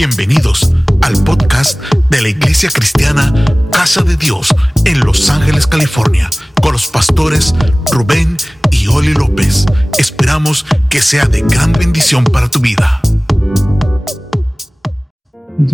Bienvenidos al podcast de la Iglesia Cristiana Casa de Dios en Los Ángeles, California, con los pastores Rubén y Oli López. Esperamos que sea de gran bendición para tu vida.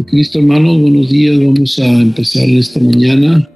Cristo, hermanos, buenos días. Vamos a empezar esta mañana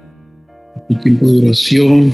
tiempo de oración,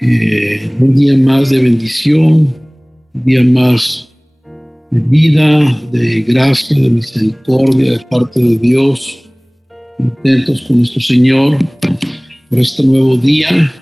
eh, un día más de bendición, un día más de vida, de gracia, de misericordia de parte de Dios. Contentos con nuestro Señor por este nuevo día,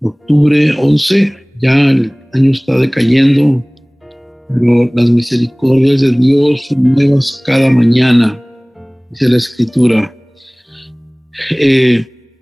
octubre 11. Ya el año está decayendo, pero las misericordias de Dios son nuevas cada mañana, dice la Escritura. Eh,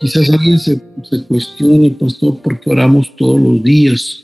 quizás alguien se, se cuestione, pastor, por qué oramos todos los días.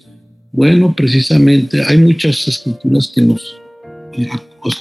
Bueno, precisamente hay muchas escrituras que nos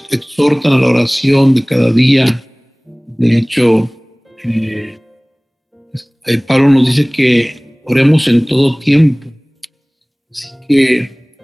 exhortan a la oración de cada día. De hecho, eh, eh, Pablo nos dice que oremos en todo tiempo. Así que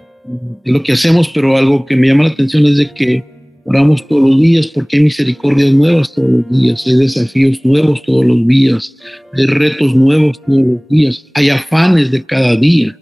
es lo que hacemos, pero algo que me llama la atención es de que oramos todos los días porque hay misericordias nuevas todos los días, hay desafíos nuevos todos los días, hay retos nuevos todos los días, hay afanes de cada día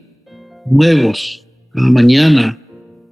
nuevos cada mañana.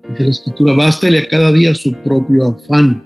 Dice la escritura, bástale a cada día su propio afán.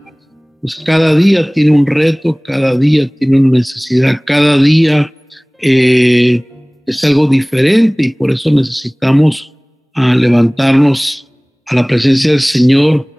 Pues cada día tiene un reto, cada día tiene una necesidad, cada día eh, es algo diferente y por eso necesitamos ah, levantarnos a la presencia del Señor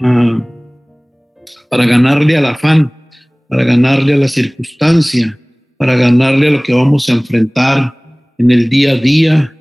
ah, para ganarle al afán, para ganarle a la circunstancia, para ganarle a lo que vamos a enfrentar en el día a día,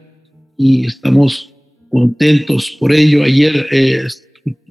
y estamos contentos por ello. Ayer eh,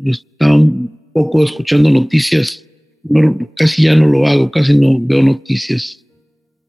estaba un poco escuchando noticias, casi ya no lo hago, casi no veo noticias.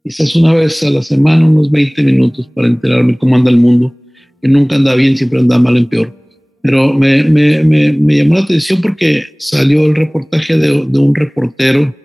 Quizás una vez a la semana, unos 20 minutos para enterarme cómo anda el mundo, que nunca anda bien, siempre anda mal en peor. Pero me, me, me, llamó la atención porque salió el reportaje de, de un reportero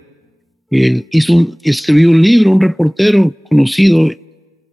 que hizo un, escribió un libro, un reportero conocido,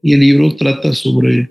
y el libro trata sobre.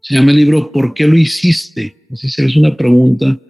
Se llama el libro ¿Por qué lo hiciste? Así se es una pregunta.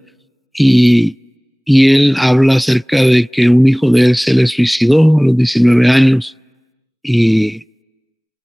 Y, y, él habla acerca de que un hijo de él se le suicidó a los 19 años. Y,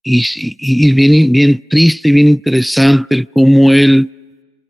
y, y bien, bien triste y bien interesante el cómo él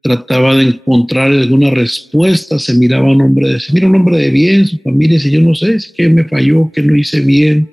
trataba de encontrar alguna respuesta, se miraba un hombre de, se mira un hombre de bien, su familia dice, yo no sé, es que me falló, que no hice bien,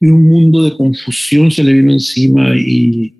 y un mundo de confusión se le vino encima y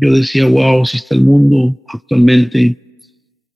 yo decía, wow, si está el mundo actualmente,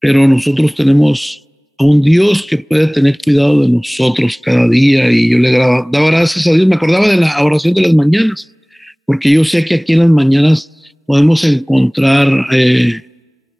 pero nosotros tenemos a un Dios que puede tener cuidado de nosotros cada día y yo le daba gracias a Dios, me acordaba de la oración de las mañanas, porque yo sé que aquí en las mañanas podemos encontrar eh,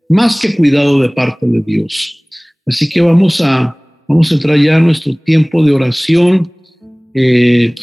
más que cuidado de parte de Dios. Así que vamos a, vamos a entrar ya a nuestro tiempo de oración. Eh,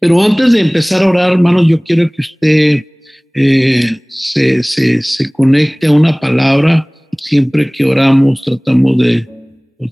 pero antes de empezar a orar, hermanos, yo quiero que usted eh, se, conecte a una palabra. Siempre que oramos, tratamos de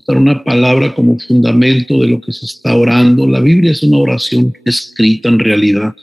dar una palabra como fundamento de lo que se está orando. La Biblia es una oración escrita en realidad.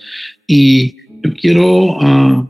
Y yo quiero uh,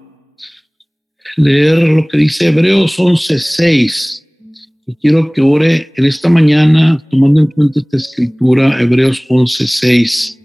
leer lo que dice Hebreos 11:6. Y quiero que ore en esta mañana, tomando en cuenta esta escritura, Hebreos 11:6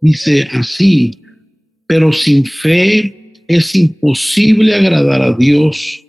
dice así, pero sin fe es imposible agradar a Dios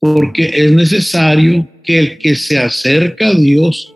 porque es necesario que el que se acerca a Dios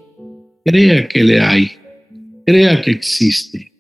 crea que le hay, crea que existe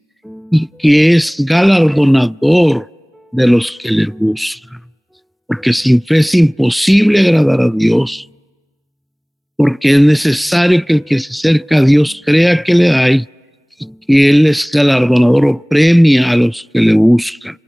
y que es galardonador de los que le buscan. Porque sin fe es imposible agradar a Dios, porque es necesario que el que se acerca a Dios crea que le hay que Él es galardonador o premia a los que le buscan.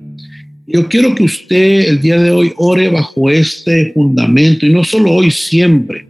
Yo quiero que usted el día de hoy ore bajo este fundamento y no solo hoy, siempre.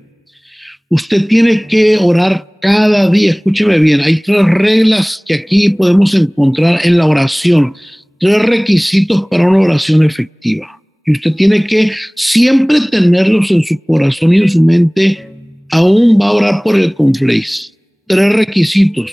Usted tiene que orar cada día. Escúcheme bien, hay tres reglas que aquí podemos encontrar en la oración, tres requisitos para una oración efectiva. Y usted tiene que siempre tenerlos en su corazón y en su mente. Aún va a orar por el conflace. Tres requisitos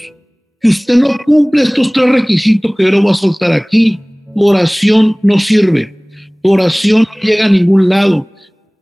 si usted no cumple estos tres requisitos que yo lo voy a soltar aquí, oración no sirve. Tu oración no llega a ningún lado.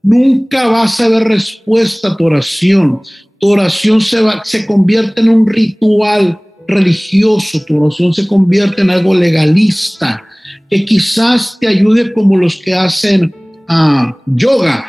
nunca vas a ver respuesta a tu oración. Tu oración se, va, se convierte en un ritual religioso, tu oración se convierte en algo legalista, que quizás te ayude como los que hacen uh, yoga,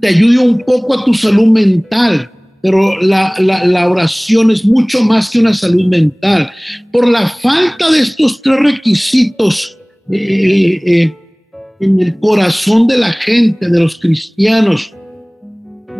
te ayude un poco a tu salud mental, pero la, la, la, oración es mucho más que una salud mental. Por la falta de estos tres requisitos eh, eh, en el corazón de la gente, de los cristianos,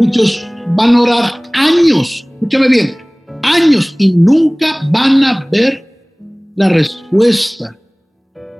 muchos van a orar años, escúchame bien, años y nunca van a ver la respuesta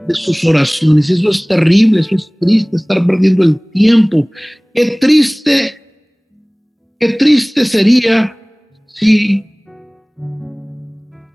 de sus oraciones. Eso es terrible, eso es triste, estar perdiendo el tiempo. Qué triste, qué triste sería si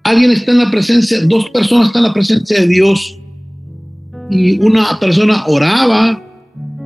alguien está en la presencia, dos personas están en la presencia de Dios y una persona oraba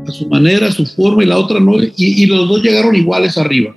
a su manera, a su forma y la otra no, y, los dos llegaron iguales arriba.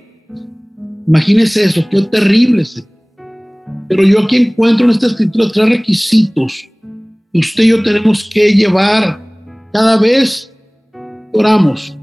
Imagínese eso, qué terrible. Pero yo aquí encuentro en esta escritura tres requisitos que usted y yo tenemos que llevar cada vez que oramos,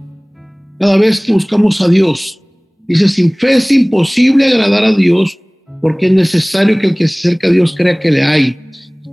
cada vez que buscamos a Dios. Dice, sin fe es imposible agradar a Dios porque es necesario que el que se acerca a Dios crea que le hay,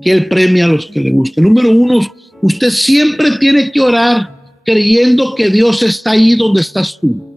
que Él premia a los que le buscan. Número uno, usted siempre tiene que orar creyendo que Dios está ahí donde estás tú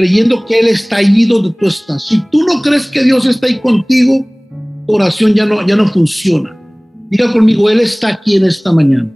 creyendo que Él está allí donde tú estás. Si tú no crees que Dios está ahí contigo, tu oración ya no, ya no funciona. Diga conmigo, Él está aquí en esta mañana.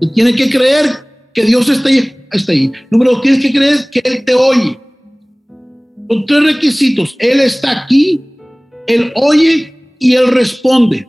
Tú tienes que creer que Dios está ahí. Está ahí. Número dos, tienes que creer que Él te oye. Son tres requisitos. Él está aquí, Él oye y Él responde.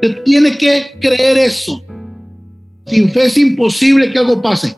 Te tiene que creer eso. Sin fe es imposible que algo pase.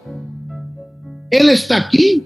Él está aquí,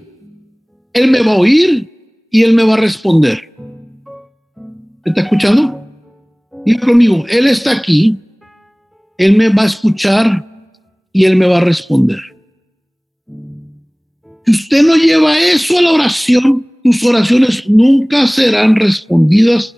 Él me va a oír y Él me va a responder. ¿Me está escuchando? Diga conmigo, Él está aquí, Él me va a escuchar y Él me va a responder. Si usted no lleva eso a la oración, tus oraciones nunca serán respondidas,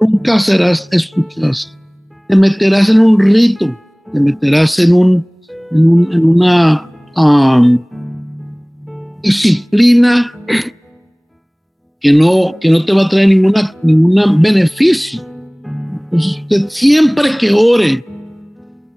nunca serás escuchadas. Te meterás en un rito, te meterás en, un, en, una um, disciplina que no, que no te va a traer ninguna, ninguna beneficio. Entonces usted siempre que ore,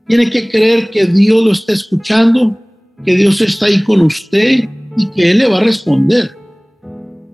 tiene que creer que Dios lo está escuchando, que Dios está ahí con usted y que Él le va a responder.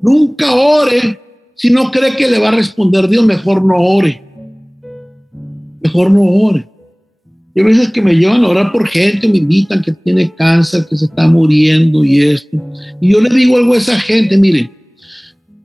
Nunca ore si no cree que le va a responder Dios, mejor no ore. Mejor no ore. Hay veces que me llevan a orar por gente, me invitan que tiene cáncer, que se está muriendo y esto. Y yo le digo algo a esa gente, mire,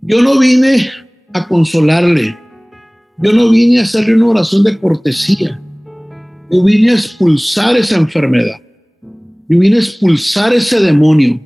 yo no vine a consolarle, yo no vine a hacerle una oración de cortesía, yo vine a expulsar esa enfermedad, yo vine a expulsar ese demonio.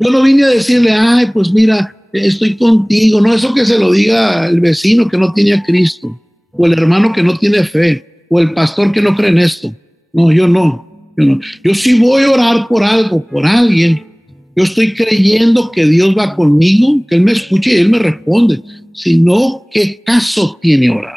Yo no vine a decirle, ay, pues mira, estoy contigo, no eso que se lo diga el vecino que no tiene a Cristo, o el hermano que no tiene fe o el pastor que no cree en esto. No, yo no, yo no. Yo sí voy a orar por algo, por alguien. Yo estoy creyendo que Dios va conmigo, que Él me escuche y Él me responde. Si no, ¿qué caso tiene orar?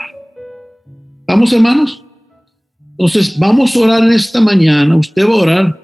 ¿Vamos, hermanos? Entonces, vamos a orar en esta mañana. Usted va a orar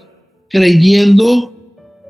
creyendo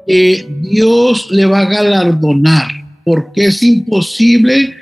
que Dios le va a galardonar, porque es imposible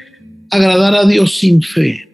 agradar a Dios sin fe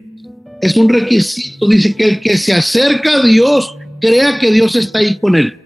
es un requisito. Dice que el que se acerca a Dios, crea que Dios está ahí con él.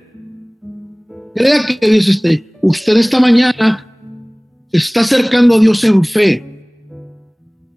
Crea que Dios está ahí. Usted esta mañana está acercando a Dios en fe.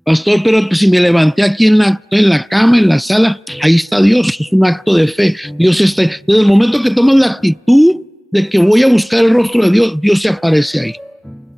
Pastor, pero si me levanté aquí en la, en la cama, en la sala, ahí está Dios. Es un acto de fe. Dios está ahí. Desde el momento que tomas la actitud de que voy a buscar el rostro de Dios, Dios se aparece ahí.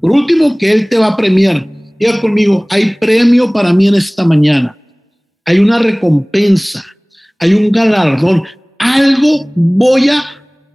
Por último, que Él te va a premiar. Diga conmigo, hay premio para mí en esta mañana hay una recompensa, hay un galardón, algo voy a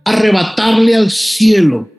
arrebatarle al cielo.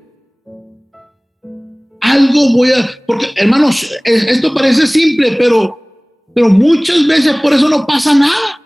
Algo voy a, porque hermanos, esto parece simple, pero, pero muchas veces por eso no pasa nada.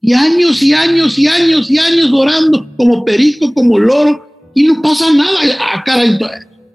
Y años y años y años y años orando como perico, como loro, y no pasa nada. Ah, caray,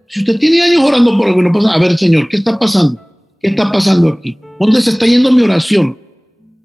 si usted tiene años orando por algo, no pasa. A ver, Señor, ¿qué está pasando? ¿Qué está pasando aquí? ¿Dónde se está yendo mi oración?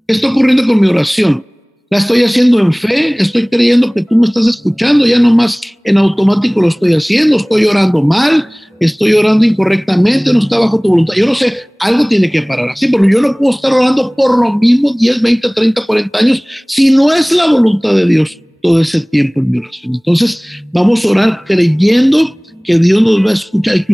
¿Qué está ocurriendo con mi oración? La estoy haciendo en fe, estoy creyendo que tú me estás escuchando, ya nomás en automático lo estoy haciendo, estoy orando mal, estoy orando incorrectamente, no está bajo tu voluntad. Yo no sé, algo tiene que parar así, porque yo no puedo estar orando por lo mismo 10, 20, 30, 40 años si no es la voluntad de Dios todo ese tiempo en mi oración. Entonces, vamos a orar creyendo que Dios nos va a escuchar y que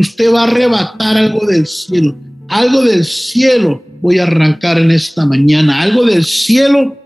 usted va a arrebatar algo del cielo. Algo del cielo voy a arrancar en esta mañana. Algo del cielo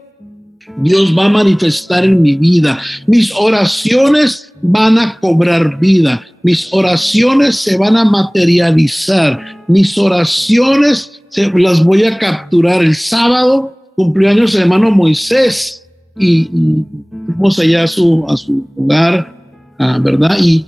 Dios va a manifestar en mi vida. Mis oraciones van a cobrar vida. Mis oraciones se van a materializar. Mis oraciones se, las voy a capturar. El sábado cumplió años el hermano Moisés y, fuimos allá a su, a su hogar, ah, ¿verdad? Y,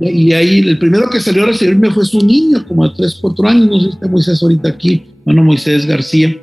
y ahí el primero que salió a recibirme fue su niño, como de 3, 4 años, no sé si está Moisés ahorita aquí, hermano Moisés García.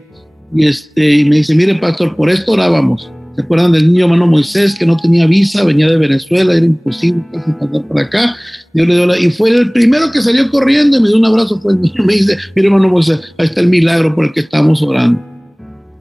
Y, este, y me dice, mire, pastor, por esto orábamos. ¿Se acuerdan del niño hermano Moisés que no tenía visa, venía de Venezuela, era imposible casi pasar por acá? Dios le dio la, y fue el primero que salió corriendo y me dio un abrazo, fue el niño, me dice, mire hermano Moisés, ahí está el milagro por el que estamos orando.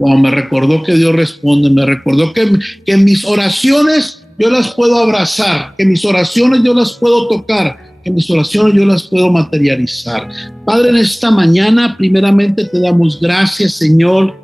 Wow, me recordó que Dios responde, me recordó que, que mis oraciones yo las puedo abrazar, que mis oraciones yo las puedo tocar, que mis oraciones yo las puedo materializar. Padre, en esta mañana, primeramente te damos gracias, Señor,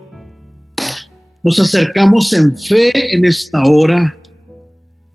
nos acercamos en fe en esta hora.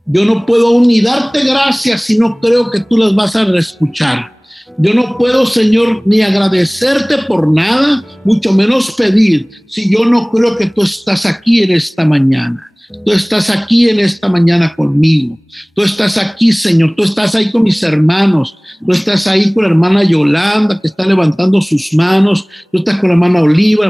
Yo no puedo aún ni darte gracias si no creo que tú las vas a escuchar. Yo no puedo, Señor, ni agradecerte por nada, mucho menos pedir, si yo no creo que tú estás aquí en esta mañana. Tú estás aquí en esta mañana conmigo. Tú estás aquí, Señor. Tú estás ahí con mis hermanos. Tú estás ahí con la hermana Yolanda que está levantando sus manos. Tú estás con la hermana Oliva, la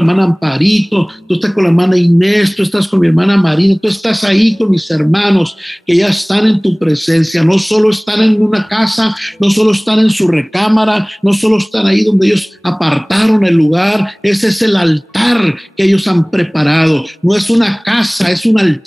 hermana Amparito. Tú estás con la hermana Inés. Tú estás con mi hermana Marina. Tú estás ahí con mis hermanos que ya están en tu presencia. No solo están en una casa, no solo están en su recámara, no solo están ahí donde ellos apartaron el lugar. Ese es el altar que ellos han preparado. No es una casa, es un altar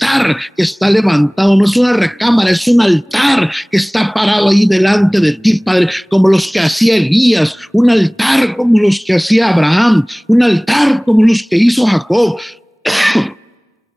que está levantado. No es una recámara, es un altar que está parado ahí delante de ti, Padre como los que hacía Elías, un altar como los que hacía Abraham, un altar como los que hizo Jacob.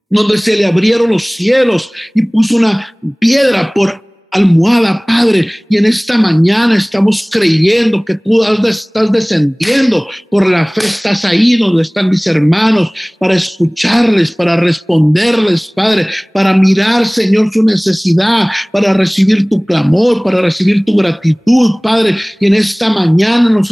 donde se le abrieron los cielos y puso una piedra por almohada, Padre. Y en esta mañana estamos creyendo que tú estás descendiendo por la fe, estás ahí donde están mis hermanos para escucharles, para responderles, Padre, para mirar, Señor, su necesidad, para recibir tu clamor, para recibir tu gratitud, Padre. Y en esta mañana nos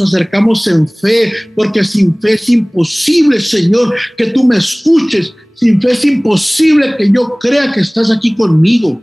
acercamos en fe, porque sin fe es imposible, Señor, que tú me escuches. Sin fe es imposible que yo crea que estás aquí conmigo.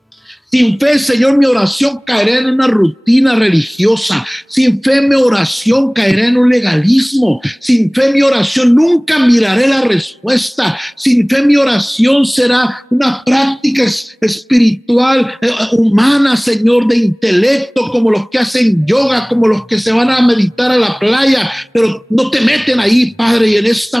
Sin fe, Señor, mi oración caerá en una rutina religiosa. Sin fe, mi oración caerá en un legalismo. Sin fe, mi oración nunca miraré la respuesta. Sin fe, mi oración será una práctica espiritual, eh, humana, Señor, de intelecto, como los que hacen yoga, como los que se van a meditar a la playa, pero no te meten ahí, Padre. Y en esta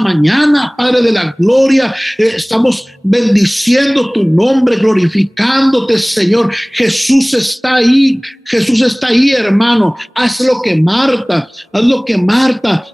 mañana, Padre de la gloria, eh, estamos bendiciendo tu nombre, glorificándote, Señor Jesús está ahí, Jesús está ahí, hermano. Haz lo que Marta, haz lo que Marta,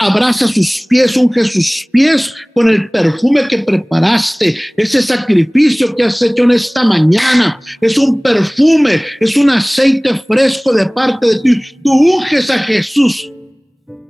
abraza sus pies, unge sus pies con el perfume que preparaste. Ese sacrificio que has hecho en esta mañana es un perfume, es un aceite fresco de parte de ti. Tú unges a Jesús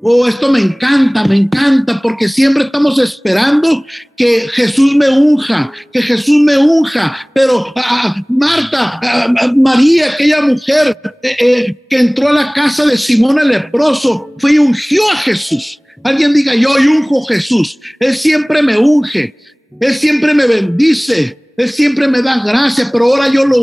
Oh, esto me encanta, me encanta, porque siempre estamos esperando que Jesús me unja, que Jesús me unja. Pero ah, ah, Marta, ah, María, aquella mujer eh, eh, que entró a la casa de Simón el leproso, fue y ungió a Jesús. Alguien diga, yo unjo a Jesús. Él siempre me unge, Él siempre me bendice, Él siempre me da gracia, pero ahora yo lo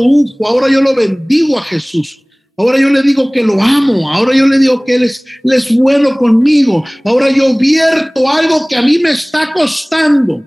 unjo, ahora yo lo bendigo a Jesús. Ahora yo le digo que lo amo. Ahora yo le digo que él es, bueno conmigo. Ahora yo vierto algo que a mí me está costando.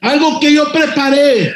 Algo que yo preparé.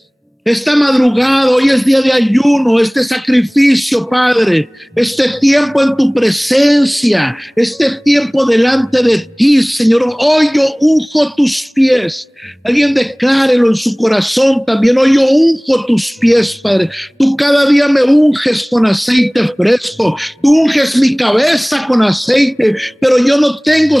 esta madrugada, hoy es día de ayuno, este sacrificio, Padre, este tiempo en tu presencia, este tiempo delante de ti, Señor. Hoy yo unjo tus pies Alguien declárelo en su corazón también. Hoy yo unjo tus pies, Padre. Tú cada día me unges con aceite fresco. Tú unges mi cabeza con aceite. Pero yo no tengo,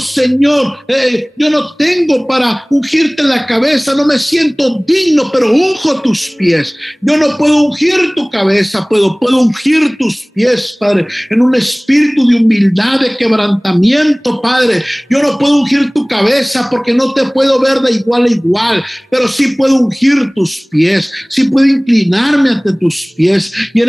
Señor, eh, yo no tengo para ungirte la cabeza. No me siento digno, pero unjo tus pies. Yo no puedo ungir tu cabeza, puedo, puedo ungir tus pies, Padre, en un espíritu de humildad, de quebrantamiento, Padre. Yo no puedo ungir tu cabeza porque no te puedo ver de igual igual, pero sí puedo ungir tus pies, sí puedo inclinarme ante tus pies. Y en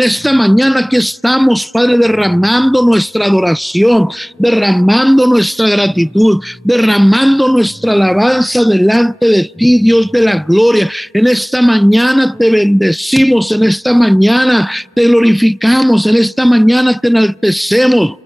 esta mañana que estamos, Padre, derramando nuestra adoración, derramando nuestra gratitud, derramando nuestra alabanza delante de ti, Dios de la gloria. En esta mañana te bendecimos, en esta mañana te glorificamos, en esta mañana te enaltecemos.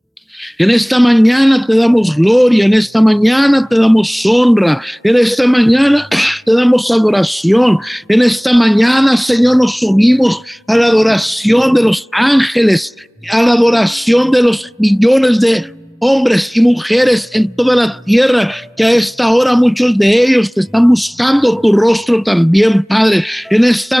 En esta mañana te damos gloria, en esta mañana te damos honra, en esta mañana te damos adoración, en esta mañana, Señor, nos unimos a la adoración de los ángeles, a la adoración de los millones de hombres y mujeres en toda la tierra, que a esta hora muchos de ellos te están buscando tu rostro también, Padre. En esta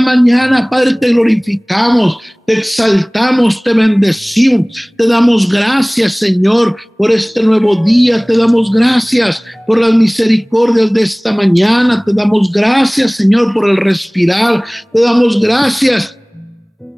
mañana, Padre, te glorificamos, te exaltamos, te bendecimos, te damos gracias, Señor, por este nuevo día, te damos gracias por las misericordias de esta mañana, te damos gracias, Señor, por el respirar, te damos gracias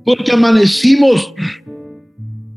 porque amanecimos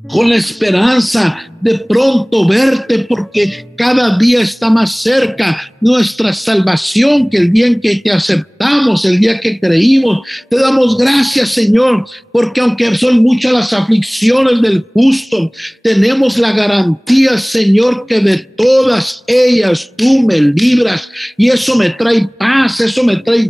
con la esperanza de pronto verte porque cada día está más cerca nuestra salvación que el día en que te aceptamos, el día que creímos. Te damos gracias, Señor, porque aunque son muchas las aflicciones del justo, tenemos la garantía, Señor, que de todas ellas tú me libras y eso me trae paz, eso me trae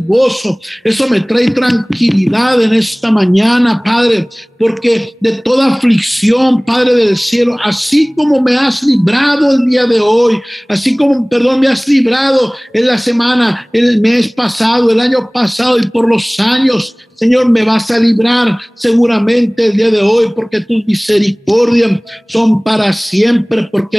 gozo, eso me trae tranquilidad en esta mañana, Padre, porque de toda aflicción, Padre del cielo, así como me has librado el día de hoy, así como, perdón, me has librado en la semana, el mes pasado, el año pasado y por los años, Señor, me vas a librar seguramente el día de hoy porque tus misericordias son para siempre, porque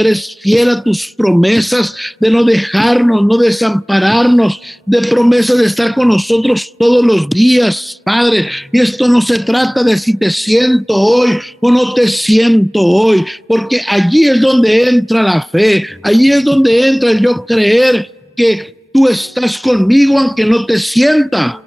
eres fiel a tus promesas de no dejarnos, no desampararnos, de promesas de estar con nosotros todos los días, Padre. Y esto no se trata de si te siento hoy o no te siento hoy, porque allí es donde entra la fe, allí es donde entra el yo creer que tú estás conmigo aunque no te sienta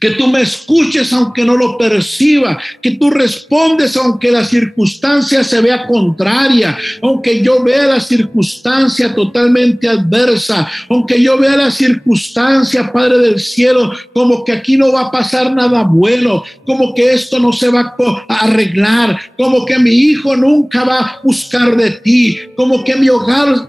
que tú me escuches aunque no lo perciba, que tú respondes aunque la circunstancia se vea contraria, aunque yo vea la circunstancia totalmente adversa, aunque yo vea la circunstancia, Padre del cielo, como que aquí no va a pasar nada bueno, como que esto no se va a arreglar, como que mi hijo nunca va a buscar de ti, como que mi hogar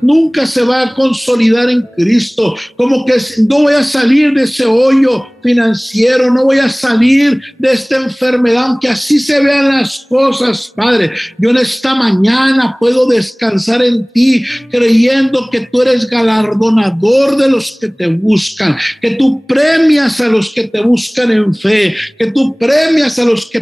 nunca se va a consolidar en Cristo, como que no voy a salir de ese hoyo financiero, no voy a salir de esta enfermedad, aunque así se vean las cosas, Padre. Yo en esta mañana puedo descansar en ti, creyendo que tú eres galardonador de los que te buscan, que tú premias a los que te buscan en fe, que tú premias a los que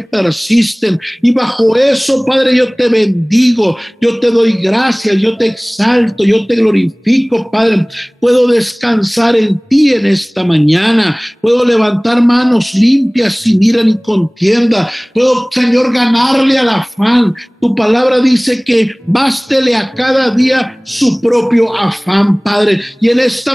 persisten. Y bajo eso, Padre, yo te bendigo, yo te doy gracias, yo te exalto, yo te glorifico, Padre. Puedo descansar en ti en esta mañana, puedo levantar manos limpias sin ira ni contienda. Puedo, Señor, ganarle al afán. Tu palabra dice que bástele a cada día su propio afán, Padre. Y en esta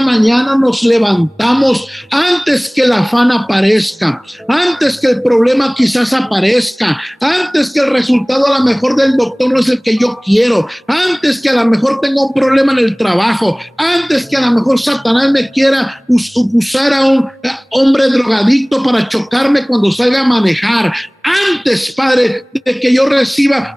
mañana nos levantamos antes que el afán aparezca, antes que el problema quizás aparezca, antes que el resultado a lo mejor del doctor no es el que yo quiero, antes que a lo mejor tenga un problema en el trabajo, antes que a lo mejor Satanás me quiera usar a un hombre drogadicto para chocarme cuando salga a manejar. Antes, Padre, de que yo reciba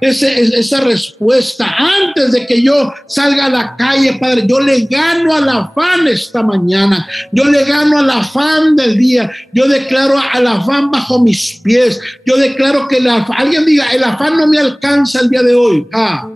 esa respuesta, antes de que yo salga a la calle, Padre, yo le gano al afán esta mañana. Yo le gano al afán del día. Yo declaro al afán bajo mis pies. Yo declaro que la, alguien diga, el afán no me alcanza el día de hoy. Ah,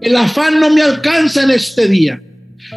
el afán no me alcanza en este día.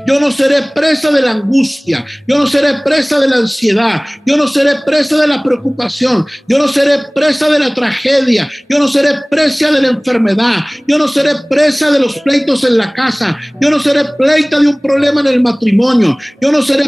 Yo no seré presa de la angustia. Yo no seré presa de la ansiedad. Yo no seré presa de la preocupación. Yo no seré presa de la tragedia. Yo no seré presa de la enfermedad. Yo no seré presa de los pleitos en la casa. Yo no seré pleita de un problema en el matrimonio. Yo no seré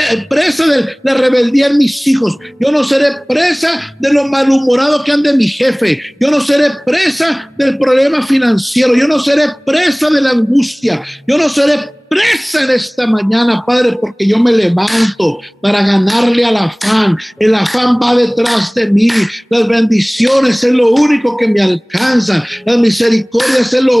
presa de la rebeldía en mis hijos. Yo no seré presa de lo malhumorado que ande mi jefe. Yo no seré presa del problema financiero. Yo no seré presa de la angustia. Yo no seré presa en esta mañana, Padre, porque yo me levanto para ganarle al afán. El afán va detrás de mí. Las bendiciones es lo único que me alcanza. Las misericordias es lo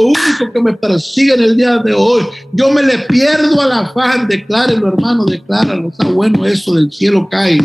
único que me persigue en el día de hoy. Yo me le pierdo al afán. Declárelo, hermano, decláralo. Está bueno eso del cielo cae.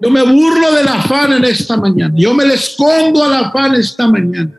Yo me burlo del afán en esta mañana. Yo me le escondo al afán esta mañana.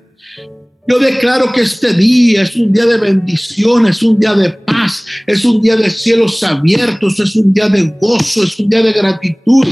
Yo declaro que este día es un día de bendición, es un día de paz, es un día de cielos abiertos, es un día de gozo, es un día de gratitud.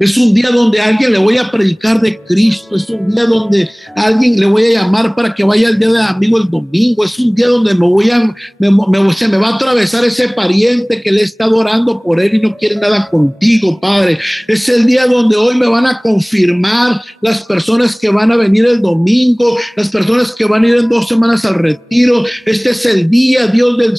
Es un día donde a alguien le voy a predicar de Cristo. Es un día donde a alguien le voy a llamar para que vaya al día de amigo el domingo. Es un día donde me voy a, me, va a atravesar ese pariente que le está orando por él y no quiere nada contigo, Padre. Es el día donde hoy me van a confirmar las personas que van a venir el domingo, las personas que van a ir en dos semanas al retiro. Este es el día, Dios del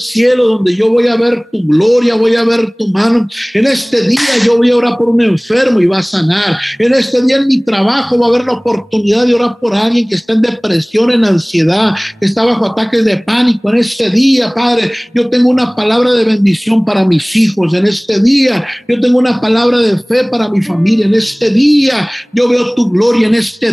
cielo, donde yo voy a ver tu gloria, voy a ver tu mano. En este día yo voy a orar por un enfermo y va a sanar. En este día en mi trabajo va a haber la oportunidad de orar por alguien que está en depresión, en ansiedad, que está bajo ataques de pánico. En este día, Padre, yo tengo una palabra de bendición para mis hijos. En este día, yo tengo una palabra de fe para mi familia. En este día, yo veo tu gloria. En este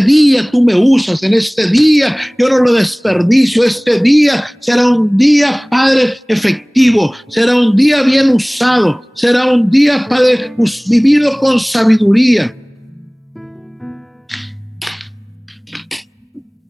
día, tú me usas. En este día, yo no lo desperdicio. Este día será un día, Padre, efectivo. Será un día bien usado. Será un día, Padre, vivido con sabiduría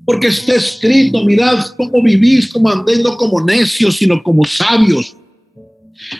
porque está escrito, mirad cómo vivís, como andando como necios, sino como sabios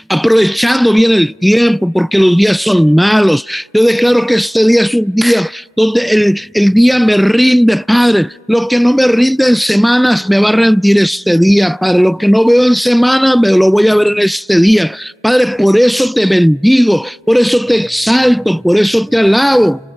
aprovechando bien el tiempo porque los días son malos. Yo declaro que este día es un día donde el, el, día me rinde, Padre. Lo que no me rinde en semanas me va a rendir este día, Padre. Lo que no veo en semanas me lo voy a ver en este día. Padre, por eso te bendigo, por eso te exalto, por eso te alabo.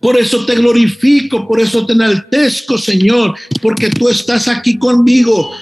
Por eso te glorifico, por eso te enaltezco, Señor, porque tú estás aquí conmigo.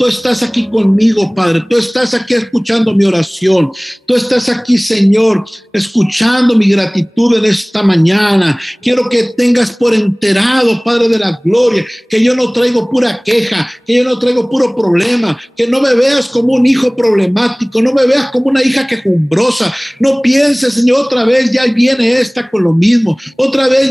Tú estás aquí conmigo, Padre. Tú estás aquí escuchando mi oración. Tú estás aquí, Señor, escuchando mi gratitud en esta mañana. Quiero que tengas por enterado, Padre de la gloria, que yo no traigo pura queja, que yo no traigo puro problema, que no me veas como un hijo problemático, no me veas como una hija quejumbrosa. No pienses, Señor, otra vez ya viene esta con lo mismo. Otra vez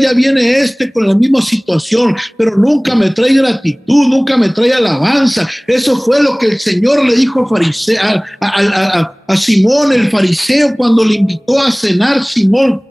ya viene este con la misma situación, pero nunca me trae gratitud, nunca me trae alabanza. Eso fue lo que el Señor le dijo a, a Simón el fariseo cuando le invitó a cenar Simón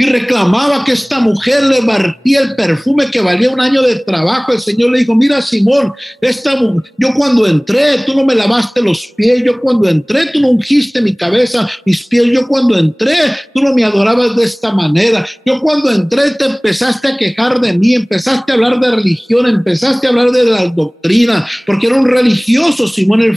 y reclamaba que esta mujer le vertía el perfume que valía un año de trabajo. El Señor le dijo, mira Simón, esta yo cuando entré, tú no me lavaste los pies, yo cuando entré, tú no ungiste mi cabeza, mis pies, yo cuando entré, tú no me adorabas de esta manera, yo cuando entré te empezaste a quejar de mí, empezaste a hablar de religión, empezaste a hablar de la doctrina, porque era un religioso Simón el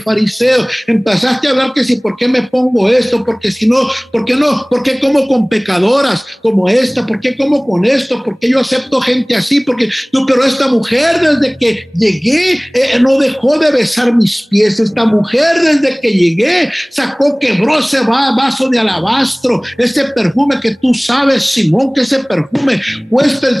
fariseo, empezaste a hablar que si, ¿por qué me pongo esto? Porque si no, ¿por qué no? ¿Por qué como con pecadoras? Como esta? ¿Por qué como con esto? ¿Por qué yo acepto gente así? Porque tú, pero esta mujer desde que llegué eh, no dejó de besar mis pies. Esta mujer desde que llegué sacó, quebró ese vaso de alabastro, ese perfume que tú sabes, Simón, que ese perfume cuesta el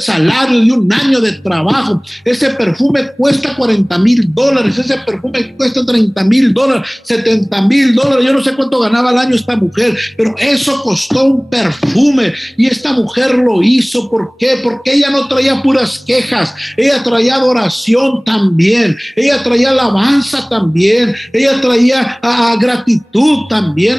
salario de un año de trabajo. Ese perfume cuesta 40 mil dólares, ese perfume cuesta 30 mil dólares, 70 mil dólares. Yo no sé cuánto ganaba al año esta mujer, pero eso costó un perfume. Y esta mujer lo hizo. ¿Por qué? Porque ella no traía puras quejas, ella traía adoración también, ella traía alabanza también, ella traía gratitud también,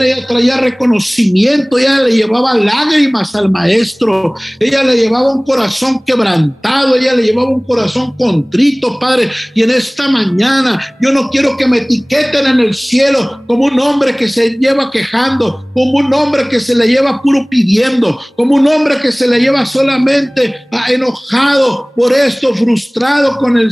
ella traía reconocimiento, ella le llevaba lágrimas al maestro, ella le llevaba un corazón quebrantado, ella le llevaba un corazón contrito, Padre. Y en esta mañana yo no quiero que me etiqueten en el cielo como un hombre que se lleva quejando, como un hombre que se le lleva puro pidiendo, como un un hombre que se le lleva solamente enojado por esto, frustrado con el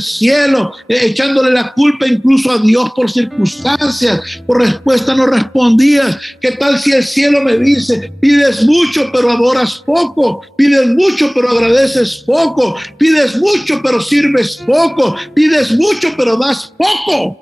cielo, eh, echándole la culpa incluso a Dios por circunstancias, por respuesta no respondías. ¿Qué tal si el cielo me dice, pides mucho pero adoras poco, pides mucho pero agradeces poco, pides mucho pero sirves poco, pides mucho pero das poco?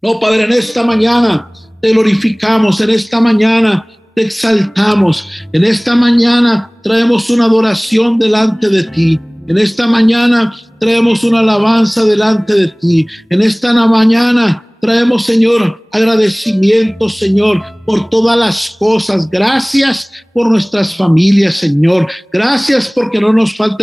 No, Padre, en esta mañana te glorificamos, en esta mañana te exaltamos, en esta mañana traemos una adoración delante de ti. En esta mañana traemos una alabanza delante de ti. En esta mañana traemos, Señor, agradecimiento, Señor, por todas las cosas. Gracias por nuestras familias, Señor. Gracias porque no nos falta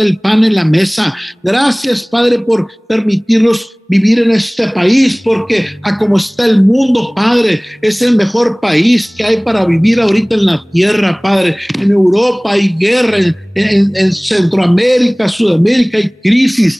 el pan en la mesa. Gracias, Padre, por permitirnos vivir en este país, porque a como está el mundo, Padre, es el mejor país que hay para vivir ahorita en la tierra, Padre. En Europa hay guerra, en, en Centroamérica, Sudamérica hay crisis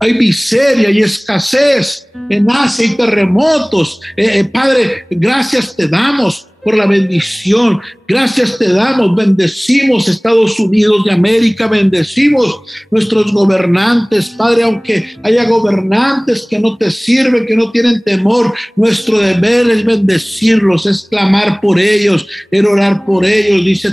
hay miseria y escasez en Asia y terremotos. Eh, eh, Padre, gracias te damos por la bendición. Gracias te damos, bendecimos Estados Unidos de América, bendecimos nuestros gobernantes, Padre, aunque haya gobernantes que no te sirven, que no tienen temor, nuestro deber es bendecirlos, es clamar por ellos, es orar por ellos, dice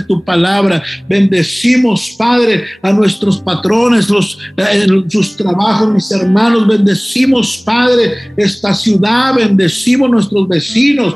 tu palabra. Bendecimos, Padre, a nuestros patrones, los, eh, sus trabajos, mis hermanos, bendecimos, Padre, esta ciudad, bendecimos nuestros vecinos.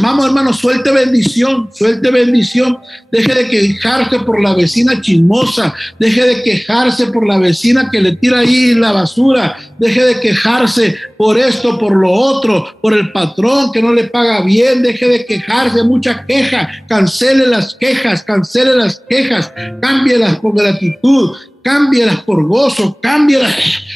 Vamos, hermanos, suelte bendición, suelte bendición. Deje de quejarse por la vecina chismosa, deje de quejarse por la vecina que le tira ahí la basura, deje de quejarse por esto, por lo otro, por el patrón que no le paga bien, deje de quejarse, mucha queja, cancele las quejas, cancele las quejas, cámbielas por gratitud, cámbielas por gozo, cámbielas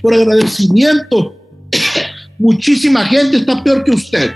por agradecimiento. Muchísima gente está peor que usted.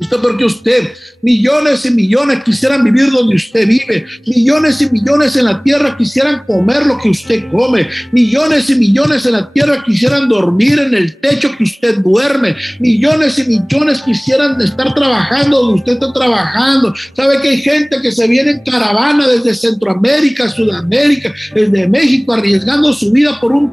Está peor que usted. Millones y millones quisieran vivir donde usted vive. Millones y millones en la tierra quisieran comer lo que usted come. Millones y millones en la tierra quisieran dormir en el techo que usted duerme. Millones y millones quisieran estar trabajando donde usted está trabajando. ¿Sabe que hay gente que se viene en caravana desde Centroamérica, Sudamérica, desde México, arriesgando su vida por un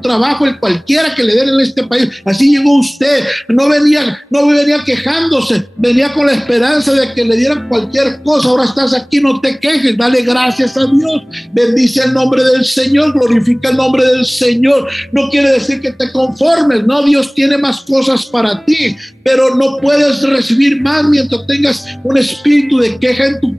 trabajo en cualquiera que le den en este país? Así llegó usted. No venía, no venía quejándose, venía con la esperanza de que le dieran cualquier cosa, ahora estás aquí, no te quejes, dale gracias a Dios, bendice el nombre del Señor, glorifica el nombre del Señor. No quiere decir que te conformes, no, Dios tiene más cosas para ti, pero no puedes recibir más mientras tengas un espíritu de queja en tu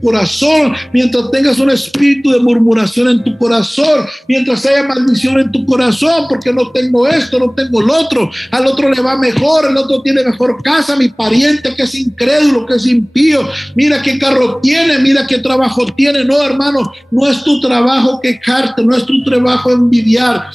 corazón, mientras tengas un espíritu de murmuración en tu corazón, mientras haya maldición en tu corazón, porque no tengo esto, no tengo el otro, al otro le va mejor, el otro tiene mejor casa, mi pariente que es incrédulo, que es impío, mira qué carro tiene, mira qué trabajo tiene. No, hermano, no es tu trabajo quejarte, no es tu trabajo envidiar.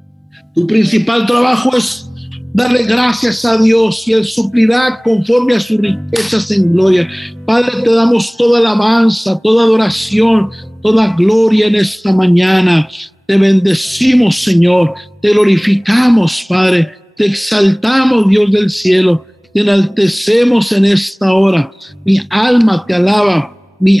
Tu principal trabajo es darle gracias a Dios y Él suplirá conforme a sus riquezas en gloria. Padre, te damos toda alabanza, toda adoración, toda gloria en esta mañana. Te bendecimos, Señor. Te glorificamos, Padre. Te exaltamos, Dios del cielo te enaltecemos en esta hora. Mi alma te alaba, mi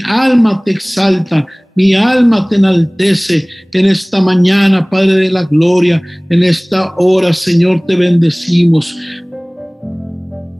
alma te exalta, mi alma te enaltece en esta mañana, Padre de la Gloria, en esta hora, Señor, te bendecimos.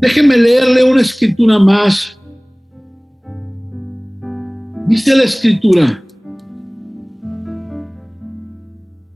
Déjeme leerle una escritura más. Dice la escritura.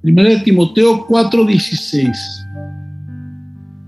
Primera de Timoteo 4:16.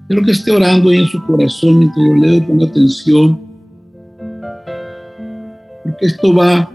Quiero que esté orando ahí en su corazón mientras yo leo, ponga atención, porque esto va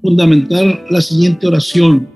fundamentar la siguiente oración.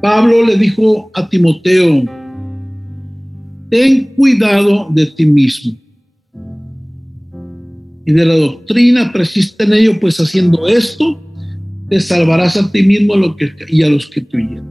Pablo le dijo a Timoteo, ten cuidado de ti mismo y de la doctrina, persiste en ello, pues haciendo esto, te salvarás a ti mismo y a los que te oyen.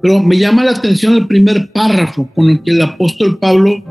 Pero me llama la atención el primer párrafo con el que el apóstol Pablo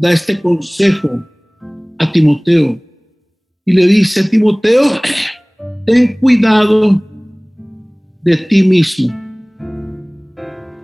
da este consejo a Timoteo. Y le dice, Timoteo, ten cuidado de ti mismo.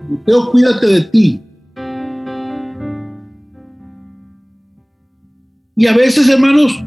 Timoteo, cuídate de ti. Y a veces, hermanos,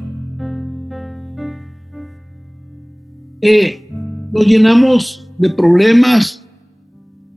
eh, nos llenamos de problemas,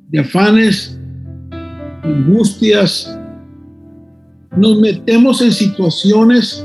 de afanes, angustias, nos metemos en situaciones,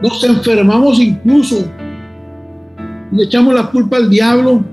nos enfermamos incluso, le echamos la culpa al diablo,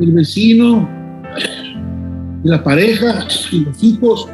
el vecino, y la pareja, y los hijos,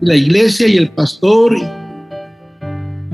y la iglesia, y el pastor, y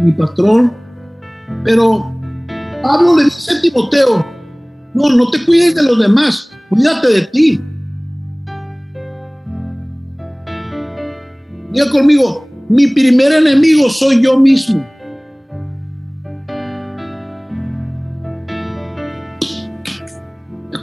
mi patrón. Pero Pablo le dice a Timoteo, no, no te cuides de los demás, cuídate de ti. Diga conmigo, mi primer enemigo soy yo mismo.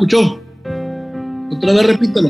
¿Escuchó? Otra vez repítelo.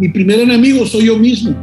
Mi primer enemigo soy yo mismo.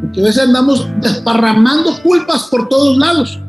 Porque a veces andamos desparramando culpas por todos lados.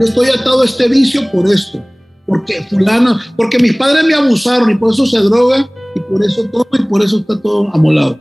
Yo estoy atado a este vicio por esto. Porque fulano, porque mis padres me abusaron y por eso se droga y por eso todo y por eso está todo amolado.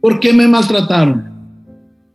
¿Por qué me maltrataron?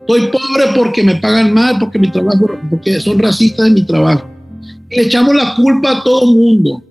Estoy pobre porque me pagan mal, porque mi trabajo, porque son racistas en mi trabajo. Y le echamos la culpa a todo mundo.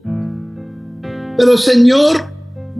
Pero el Señor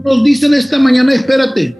nos dice en esta mañana, espérate,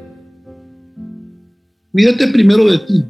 cuídate primero de ti.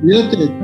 Cuídate de ti.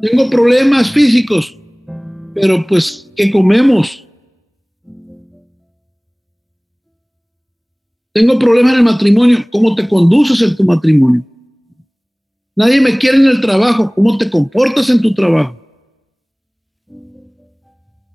Tengo problemas físicos, pero pues, ¿qué comemos? Tengo problemas en el matrimonio. ¿Cómo te conduces en tu matrimonio? Nadie me quiere en el trabajo. ¿Cómo te comportas en tu trabajo?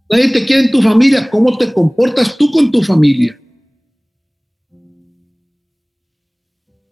Nadie te quiere en tu familia. ¿Cómo te comportas tú con tu familia?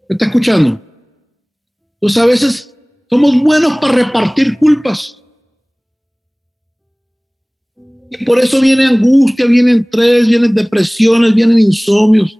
¿Me está escuchando? Entonces a veces somos buenos para repartir culpas. Y por eso viene angustia, vienen estrés, vienen depresiones, vienen insomnios.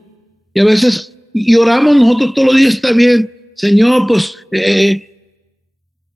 Y a veces, y oramos nosotros todos los días, está bien, Señor, pues eh,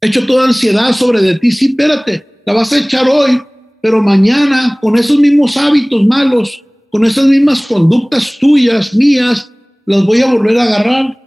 he hecho toda ansiedad sobre de ti. Sí, espérate, la vas a echar hoy, pero mañana con esos mismos hábitos malos, con esas mismas conductas tuyas, mías, las voy a volver a agarrar.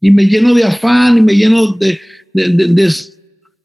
Y me lleno de afán y me lleno de, de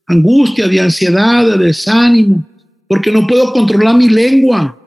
angustia, de ansiedad, de desánimo, porque no puedo controlar mi lengua,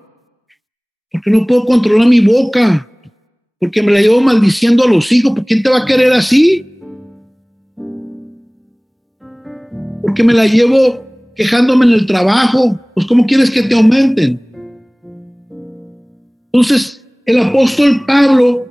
porque no puedo controlar mi boca, porque me la llevo maldiciendo a los hijos. ¿Por quién te va a querer así? Porque me la llevo quejándome en el trabajo. Pues ¿cómo quieres que te aumenten? Entonces, el apóstol Pablo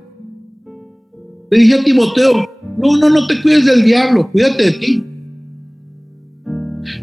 le dije a Timoteo, no, no, no te cuides del diablo, cuídate de ti.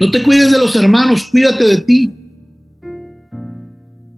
No te cuides de los hermanos, cuídate de ti.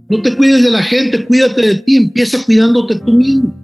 No te cuides de la gente, cuídate de ti, empieza cuidándote tú mismo.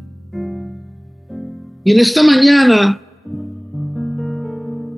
Y en esta mañana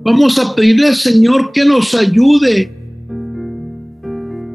vamos a pedirle al Señor que nos ayude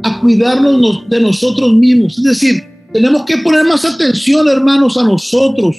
a cuidarnos de nosotros mismos. Es decir, tenemos que poner más atención, hermanos, a nosotros.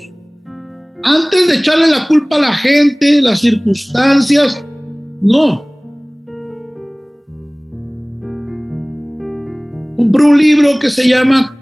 Antes de echarle la culpa a la gente, las circunstancias, no. Un libro que se llama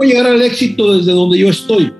a llegar al éxito desde donde yo estoy.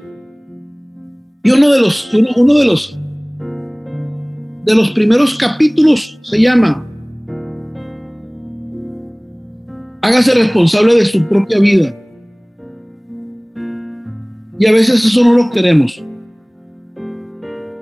Y uno de los, uno, de los, de los primeros capítulos se llama Hágase responsable de su propia vida. Y a veces eso no lo queremos.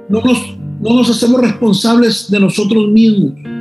No nos, no nos hacemos responsables de nosotros mismos.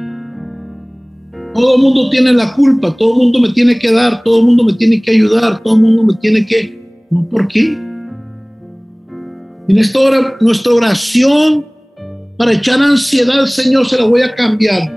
Todo mundo tiene la culpa, todo mundo me tiene que dar, todo mundo me tiene que ayudar, todo mundo me tiene que... No, ¿por qué? En esta hora, nuestra oración para echar ansiedad Señor se la voy a cambiar.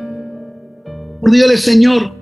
Por dígale, Señor,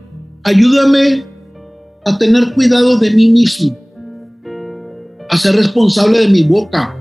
ayúdame a tener cuidado de mí mismo, a ser responsable de mi boca,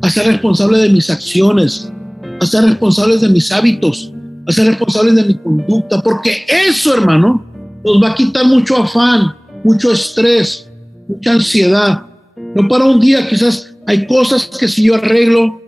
a ser responsable de mis acciones, a ser responsable de mis hábitos, a ser responsables de mi conducta, porque eso, hermano, nos va a quitar mucho afán, mucho estrés, mucha ansiedad. No para un día, quizás hay cosas que si yo arreglo,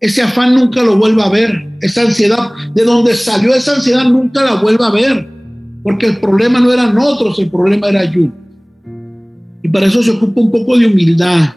ese afán nunca lo vuelva a ver, esa ansiedad, de donde salió esa ansiedad nunca la vuelva a ver, porque el problema no eran otros, el problema era yo. Y para eso se ocupa un poco de humildad,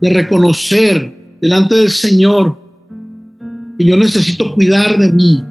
de reconocer delante del Señor que yo necesito cuidar de mí.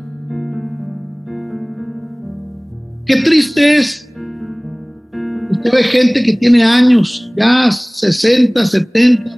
Qué triste es. Usted ve gente que tiene años, ya 60, 70,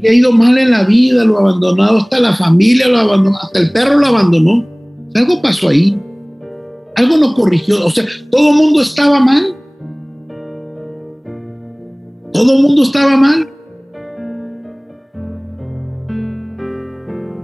y ha ido mal en la vida, lo ha abandonado, hasta la familia lo abandonó, hasta el perro lo abandonó. Algo pasó ahí. Algo no corrigió. O sea, todo el mundo estaba mal. Todo el mundo estaba mal.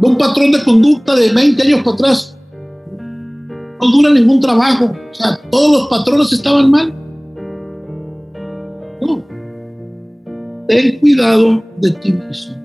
Un patrón de conducta de 20 años para atrás no dura ningún trabajo. O sea, todos los patrones estaban mal. No. Ten cuidado de ti mismo.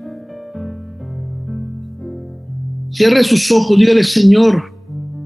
Cierre sus ojos, dígale, Señor,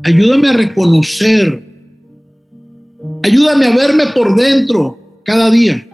ayúdame a reconocer, ayúdame a verme por dentro cada día.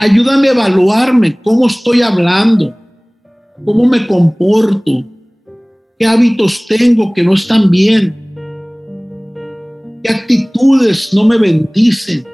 Ayúdame a evaluarme cómo estoy hablando, cómo me comporto, qué hábitos tengo que no están bien, qué actitudes no me bendicen.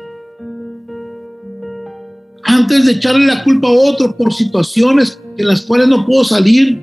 Antes de echarle la culpa a otro por situaciones en las cuales no puedo salir,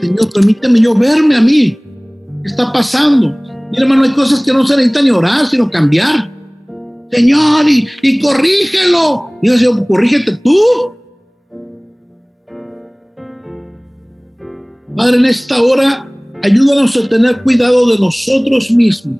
Señor, permíteme yo verme a mí. ¿Qué está pasando? Mi hermano, hay cosas que no se necesitan ni orar, sino cambiar. Señor, y, y corrígelo. Yo, Señor, corrígete tú. Padre, en esta hora, ayúdanos a tener cuidado de nosotros mismos.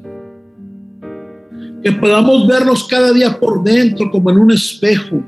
Que podamos vernos cada día por dentro como en un espejo.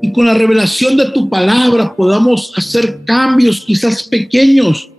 Y con la revelación de tu palabra podamos hacer cambios quizás pequeños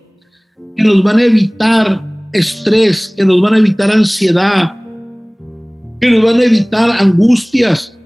que nos van a evitar estrés, que nos van a evitar ansiedad, que nos van a evitar angustias.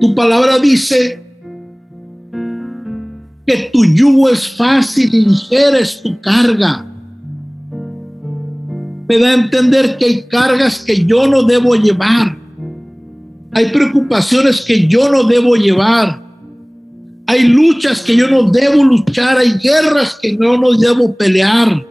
Tu palabra dice que tu yugo es fácil y ligera es tu carga. Me da a entender que hay cargas que yo no debo llevar. Hay preocupaciones que yo no debo llevar. Hay luchas que yo no debo luchar. Hay guerras que yo no debo pelear.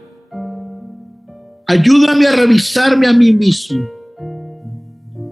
Ayúdame a revisarme a mí mismo.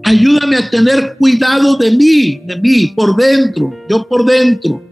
Ayúdame a tener cuidado de mí, de mí, por dentro, yo por dentro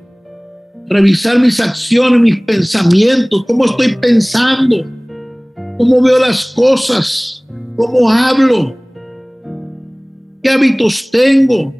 revisar mis acciones, mis pensamientos, cómo estoy pensando, cómo veo las cosas, cómo hablo, qué hábitos tengo,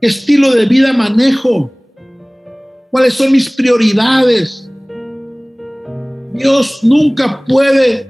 qué estilo de vida manejo, cuáles son mis prioridades. Dios nunca puede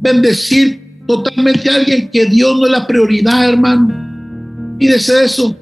bendecir totalmente a alguien que Dios no es la prioridad, hermano. Pídese eso.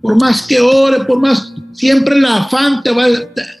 Por más que ore, por más siempre el afán te va,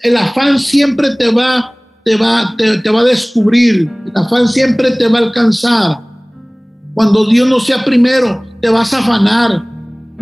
el afán siempre te va, te va, te, va a descubrir, el afán siempre te va a alcanzar. Cuando Dios no sea primero, te vas a afanar.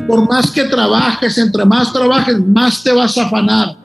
Por más que trabajes, entre más trabajes, más te vas a afanar.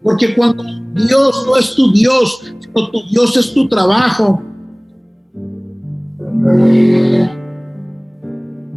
Porque cuando Dios no es tu Dios, sino tu Dios es tu trabajo,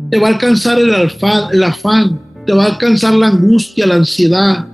te va a alcanzar el, el afán, te va a alcanzar la angustia, la ansiedad,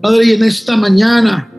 Padre, y en esta mañana,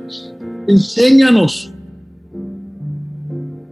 enséñanos,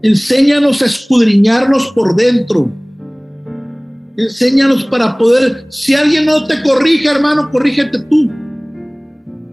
enséñanos a escudriñarnos por dentro. Enséñanos para poder, si alguien no te corrige, hermano, corrígete tú.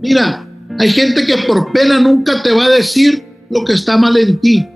Mira, hay gente que por pena nunca te va a decir lo que está mal en ti.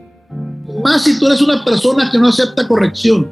Más si tú eres una persona que no acepta corrección.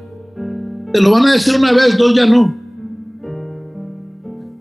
Te lo van a decir una vez, dos ya no.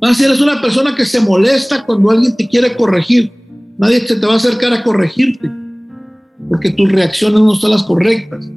Más si eres una persona que se molesta cuando alguien te quiere corregir, nadie se te va a acercar a corregirte, porque tus reacciones no son las correctas.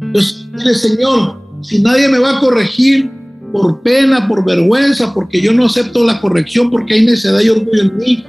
Entonces, dile, Señor, si nadie me va a corregir por pena, por vergüenza, porque yo no acepto la corrección, porque hay necedad y orgullo en mí,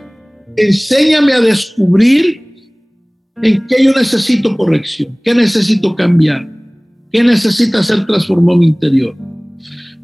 enséñame a descubrir en qué yo necesito corrección, qué necesito cambiar, qué necesita ser transformado en mi interior.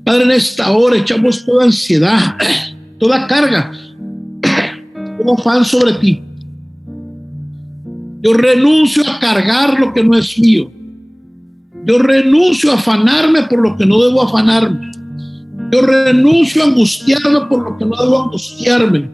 Padre, en esta hora echamos toda ansiedad, toda carga, como fan sobre ti. Yo renuncio a cargar lo que no es mío. Yo renuncio a afanarme por lo que no debo afanarme. Yo renuncio a angustiarme por lo que no debo angustiarme.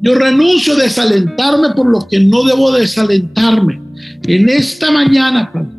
Yo renuncio a desalentarme por lo que no debo desalentarme. En esta mañana, Padre,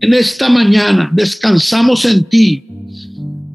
En esta mañana descansamos en ti,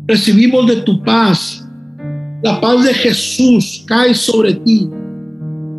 recibimos de tu paz. La paz de Jesús cae sobre ti.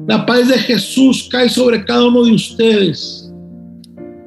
La paz de Jesús cae sobre cada uno de ustedes.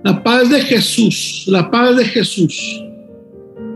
La paz de Jesús, la paz de Jesús,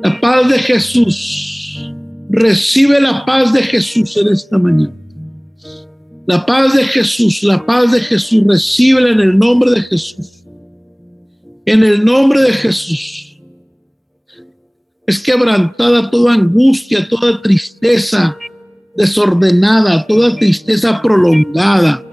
la paz de Jesús. Recibe la paz de Jesús en esta mañana. La paz de Jesús, la paz de Jesús, recíbela en el nombre de Jesús. En el nombre de Jesús. Es quebrantada toda angustia, toda tristeza desordenada, toda tristeza prolongada,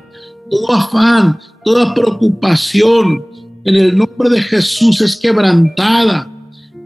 todo afán, toda preocupación. En el nombre de Jesús es quebrantada,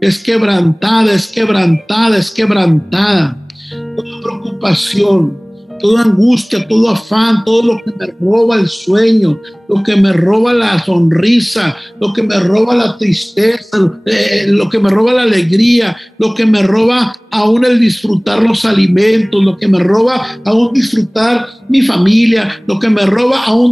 es quebrantada, es quebrantada, es quebrantada. Toda preocupación, toda angustia, todo afán, todo lo que me roba el sueño, lo que me roba la sonrisa, lo que me roba la tristeza, eh, lo que me roba la alegría, lo que me roba aún el disfrutar los alimentos, lo que me roba aún disfrutar mi familia, lo que me roba aún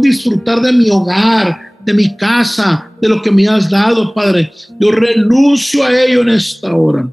disfrutar de mi hogar, de mi casa, de lo que me has dado, Padre. Yo renuncio a ello en esta hora.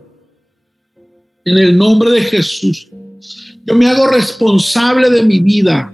En el nombre de Jesús. Yo me hago responsable de mi vida.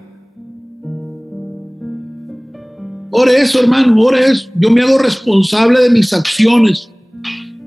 Por eso, hermano, por eso. Yo me hago responsable de mis acciones.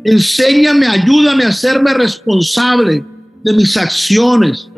Enséñame, ayúdame a hacerme responsable de mis acciones,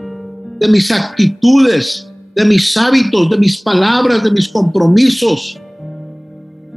de mis actitudes, de mis hábitos, de mis palabras, de mis compromisos.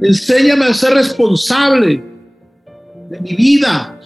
Enséñame a ser responsable de mi vida,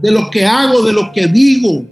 de lo que hago, de lo que digo,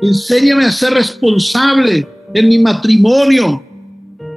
Enséñame a ser responsable en mi matrimonio,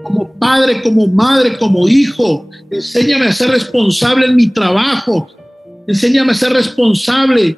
como padre, como madre, como hijo. Enséñame a ser responsable en mi trabajo. Enséñame a ser responsable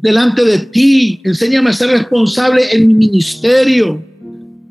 delante de ti. Enséñame a ser responsable en mi ministerio.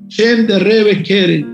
de.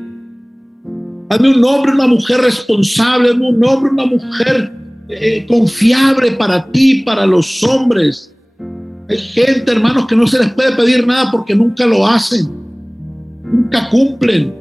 Hazme un hombre, una mujer responsable. Un hombre, una mujer eh, confiable para ti, para los hombres. Hay gente, hermanos, que no se les puede pedir nada porque nunca lo hacen, nunca cumplen.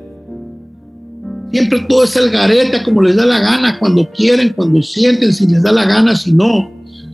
Siempre todo es el gareta como les da la gana, cuando quieren, cuando sienten, si les da la gana, si no.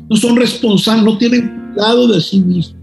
No son responsables, no tienen cuidado de sí mismos.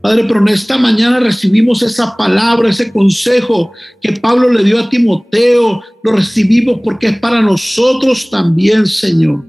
Padre, pero en esta mañana recibimos esa palabra, ese consejo que Pablo le dio a Timoteo. Lo recibimos porque es para nosotros también, Señor.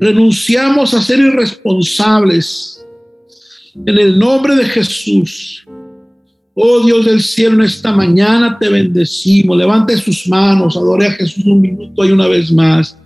Renunciamos a ser irresponsables en el nombre de Jesús. Oh Dios del cielo, en esta mañana te bendecimos. Levante sus manos, adore a Jesús un minuto y una vez más.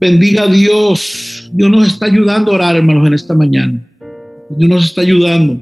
Bendiga a Dios. Dios nos está ayudando a orar, hermanos, en esta mañana. Dios nos está ayudando.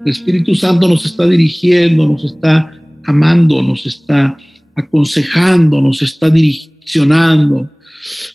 El Espíritu Santo nos está dirigiendo, nos está amando, nos está aconsejando, nos está direccionando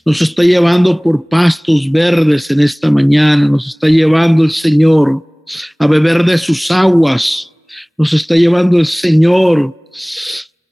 nos está llevando por pastos verdes en esta mañana, nos está llevando el Señor a beber de sus aguas, nos está llevando el Señor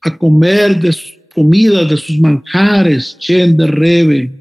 a comer de sus comidas, de sus manjares, chen de rebe.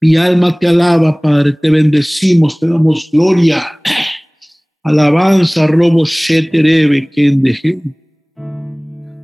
Mi alma te alaba, Padre, te bendecimos, te damos gloria. Alabanza, robo, sheterebe, kendeje.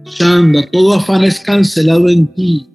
Shanda, todo afán es cancelado en ti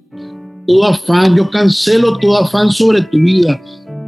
todo afán, yo cancelo todo afán sobre tu vida.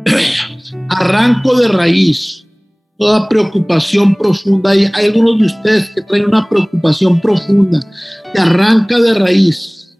Arranco de raíz toda preocupación profunda. Hay, algunos de ustedes que traen una preocupación profunda, te arranca de raíz.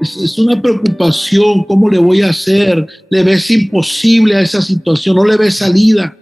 Es, es, una preocupación, ¿cómo le voy a hacer? Le ves imposible a esa situación, no le ves salida.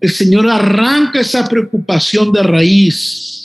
El Señor arranca esa preocupación de raíz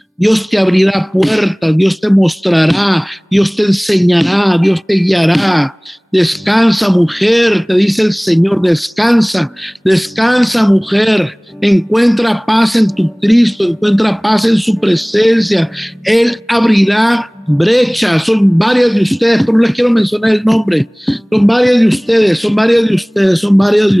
Dios te abrirá puertas, Dios te mostrará, Dios te enseñará, Dios te guiará. Descansa mujer, te dice el Señor, descansa, descansa mujer, encuentra paz en tu Cristo, encuentra paz en su presencia. Él abrirá brechas, son varias de ustedes, pero no les quiero mencionar el nombre, son varias de ustedes, son varias de ustedes, son varias de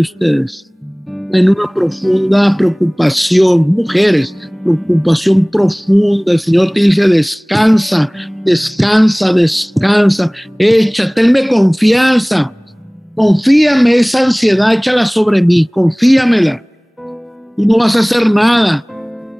ustedes en una profunda preocupación, mujeres, preocupación profunda. El Señor te dice, descansa, descansa, descansa, echa, tenme confianza, confíame esa ansiedad, échala sobre mí, confíamela. Tú no vas a hacer nada,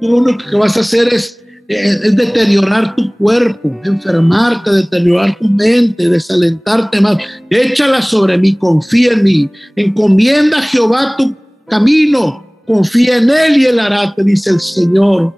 tú lo único que vas a hacer es es deteriorar tu cuerpo, enfermarte, deteriorar tu mente, desalentarte más. Échala sobre mí, confía en mí. Encomienda a Jehová tu camino, confía en él y él hará, te dice el Señor.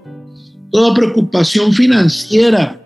Toda preocupación financiera,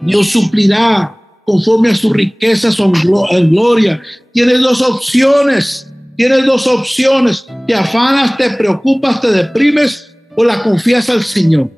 Dios suplirá conforme a sus riquezas en gloria. Tienes dos opciones, tienes dos opciones. Te afanas, te preocupas, te deprimes o la confías al Señor.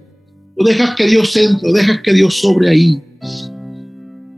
O dejas que Dios entre, o dejas que Dios sobre ahí.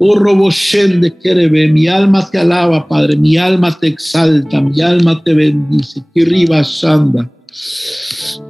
Oh Roboshen de mi alma te alaba, Padre, mi alma te exalta, mi alma te bendice. Kiriba Sanda.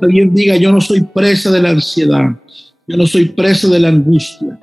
Alguien diga, yo no soy presa de la ansiedad, yo no soy presa de la angustia,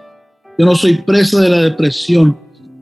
yo no soy presa de la depresión.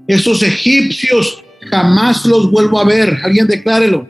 Esos egipcios jamás los vuelvo a ver. Alguien declárelo.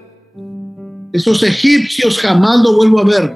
Esos egipcios jamás los vuelvo a ver.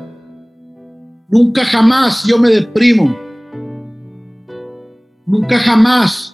Nunca jamás yo me deprimo. Nunca jamás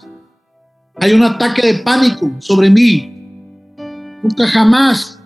hay un ataque de pánico sobre mí. Nunca jamás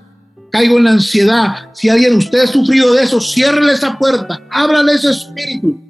caigo en la ansiedad. Si alguien usted ha sufrido de eso, ciérrele esa puerta, ábrale ese espíritu.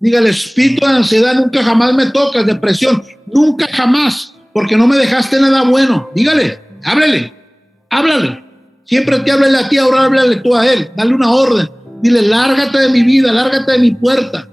Diga, el espíritu de ansiedad nunca jamás me toca, depresión, nunca jamás, porque no me dejaste nada bueno. Dígale, háblele, háblale. Siempre te háblele a ti, ahora háblale tú a él, dale una orden. Dile, lárgate de mi vida, lárgate de mi puerta.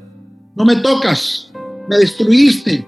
No me tocas, me destruiste,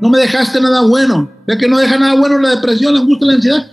no me dejaste nada bueno. Ya que no deja nada bueno la depresión, la angustia, la ansiedad.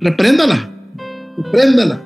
Repréndala, repréndala.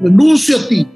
Renuncio a ti.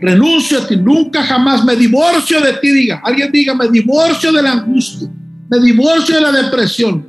Renuncio a ti. Nunca jamás me divorcio de ti. Diga, alguien diga, me divorcio de la angustia. Me divorcio de la depresión.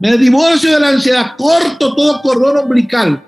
Me divorcio de la ansiedad. Corto todo cordón umbilical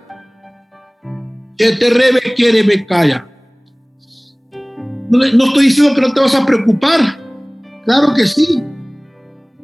que te rebe quiere me calla. No, estoy diciendo que no te vas a preocupar. Claro que sí.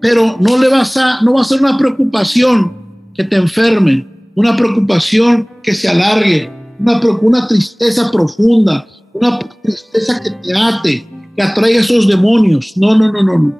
Pero no le vas a, no va a ser una preocupación que te enferme, una preocupación que se alargue, una, una tristeza profunda, una tristeza que te ate, que atraiga esos demonios. No, no, no, no, no.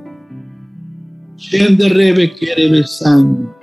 rebe quiere besando.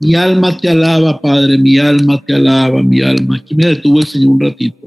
Mi alma te alaba, Padre, mi alma te alaba, mi alma. Aquí me detuvo el Señor un ratito.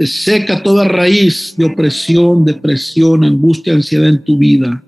Seca toda raíz de opresión, depresión, angustia, ansiedad en tu vida.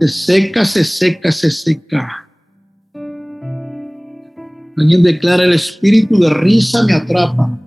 Se seca, se seca, se seca. Alguien declara, el espíritu de risa me atrapa.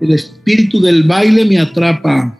El espíritu del baile me atrapa.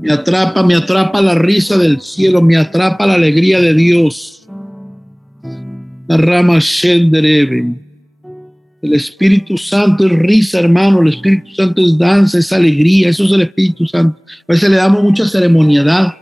Me atrapa, me atrapa la risa del cielo, me atrapa la alegría de Dios. La rama. El Espíritu Santo es risa, hermano. El Espíritu Santo es danza, es alegría. Eso es el Espíritu Santo. A veces le damos mucha ceremonialidad.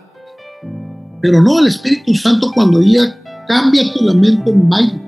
Pero no, el Espíritu Santo cuando ya cambia tu lamento en baile.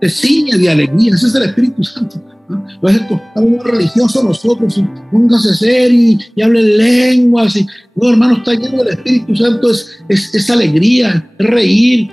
Te ciñe de alegría. Ese es el Espíritu Santo. ¿no? estamos religiosos nosotros, póngase serio y, hable lenguas. Y, no, hermano, está lleno del Espíritu Santo, es, es, alegría, es reír,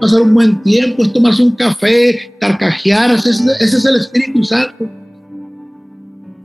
pasar un buen tiempo, es tomarse un café, carcajear, ese, es el Espíritu Santo.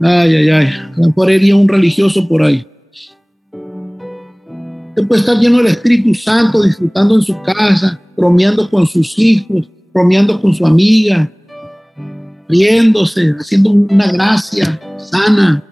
Ay, ay, ay, a lo mejor un religioso por ahí. Usted puede estar lleno del Espíritu Santo, disfrutando en su casa, bromeando con sus hijos, bromeando con su amiga, riéndose, haciendo una gracia sana.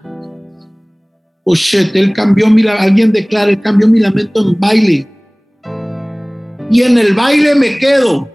Oye, él cambió mi, alguien declara, él cambió mi lamento en baile. Y en el baile me quedo.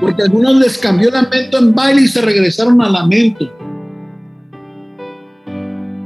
Porque algunos les cambió lamento en baile y se regresaron al lamento.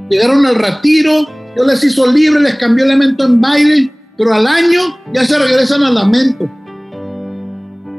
Llegaron al retiro, yo les hizo libre, les cambió el lamento en baile, pero al año ya se regresan al lamento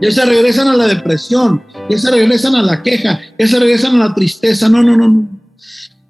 ya se regresan a la depresión, ya se regresan a la queja, ya se regresan a la tristeza. No, no, no, no.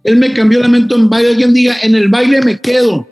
Él me cambió lamento en baile. Alguien diga, en el baile me quedo,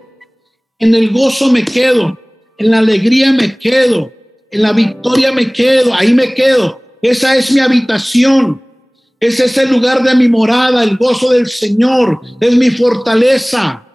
en el gozo me quedo, en la alegría me quedo, en la victoria me quedo, ahí me quedo. Esa es mi habitación. Ese es el lugar de mi morada, el gozo del Señor, es mi fortaleza.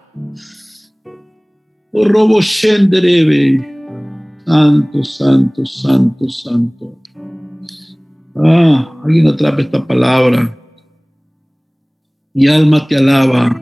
Oh, robo. Santo, santo, santo, santo. Ah, alguien atrapa esta palabra. Mi alma te alaba.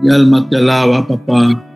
Mi alma te alaba, papá.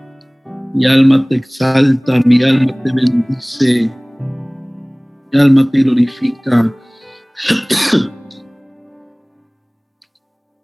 Mi alma te exalta, mi alma te bendice. Mi alma te glorifica.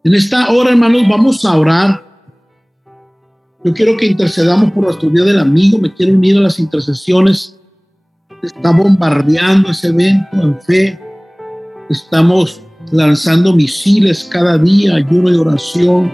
en esta hora, hermanos, vamos a orar. Yo quiero que intercedamos por nuestro día del amigo. Me quiero unir a las intercesiones. Está bombardeando ese evento en fe. Estamos lanzando misiles cada día, ayuno y oración.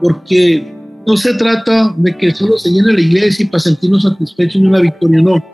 Porque no se trata de que solo se llene la iglesia y para sentirnos satisfechos en una victoria, no.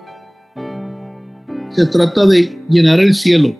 Se trata de llenar el cielo.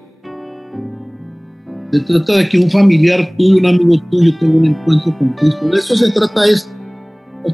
Se trata de que un familiar tuyo, un amigo tuyo tenga un encuentro con Cristo. De eso se trata esto.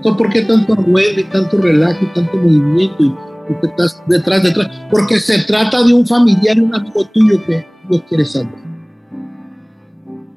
¿Por qué tanto ruido y tanto relajo y tanto movimiento y, que estás detrás, detrás? Porque se trata de un familiar, un amigo tuyo que Dios quiere salvar.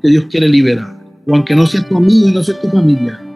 Que Dios quiere liberar. O aunque no sea tu amigo y no sea tu familiar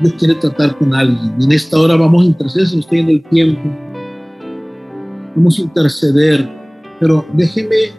Dios quiere tratar con alguien. En esta hora vamos a interceder, se nos está el tiempo. Vamos a interceder. Pero déjeme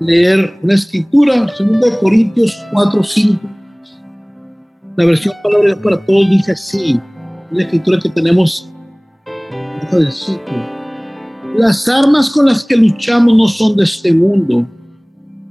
leer una escritura, 2 Corintios 4, 5. La versión Palabra para Todos dice así. La escritura que tenemos del Las armas con las que luchamos no son de este mundo,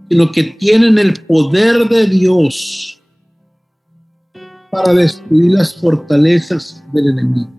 sino que tienen el poder de Dios para destruir las fortalezas del enemigo.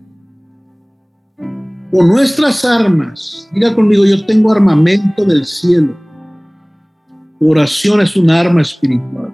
Con nuestras armas, diga conmigo, yo tengo armamento del cielo. Oración es un arma espiritual.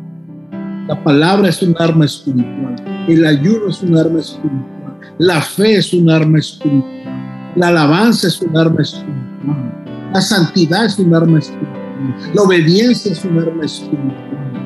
La palabra es un arma espiritual. El ayuno es un arma espiritual. La fe es un arma espiritual. La alabanza es un arma espiritual. La santidad es un arma espiritual. La obediencia es un arma espiritual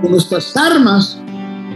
con nuestras armas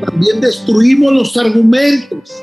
también destruimos los argumentos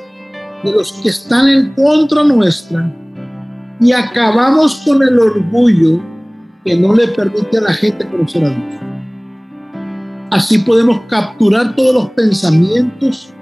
de los que están en contra nuestra y acabamos con el orgullo que no le permite a la gente conocer a Dios. Así podemos capturar todos los pensamientos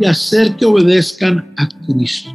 y hacer que obedezcan a Cristo.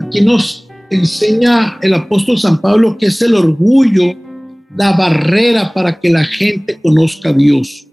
Aquí nos enseña el apóstol San Pablo que es el orgullo la barrera para que la gente conozca a Dios.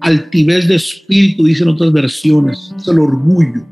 Altivez de espíritu, dicen otras versiones, es el orgullo.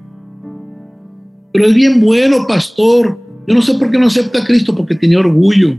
Pero es bien bueno, pastor. Yo no sé por qué no acepta a Cristo, porque tiene orgullo.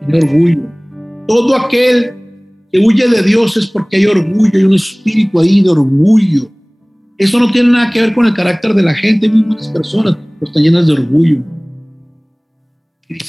Tiene orgullo. Todo aquel que huye de Dios es porque hay orgullo, hay un espíritu ahí de orgullo. Eso no tiene nada que ver con el carácter de la gente, muchas personas que están llenas de orgullo.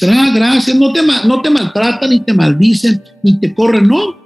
Ah, gracias, no te, maltratan, ni te maldicen, ni te corren, no.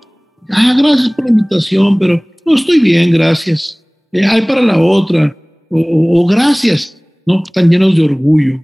Ah, gracias por la invitación, pero no estoy bien, gracias. Eh, hay para la otra. O, gracias, ¿no? Están llenos de orgullo.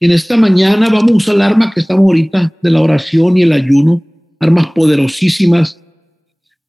En esta mañana vamos a usar el arma que estamos ahorita de la oración y el ayuno, armas poderosísimas,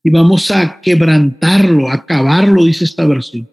y vamos a quebrantarlo, acabarlo, dice esta versión.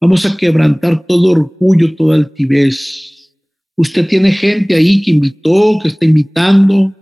Vamos a quebrantar todo orgullo, toda altivez, Usted tiene gente ahí que invitó, que está invitando.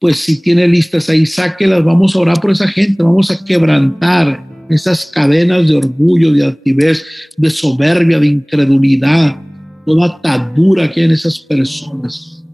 Pues si tiene listas ahí, sáquelas. Vamos a orar por esa gente. Vamos a quebrantar esas cadenas de orgullo, de altivez, de soberbia, de incredulidad, toda atadura que hay en esas personas.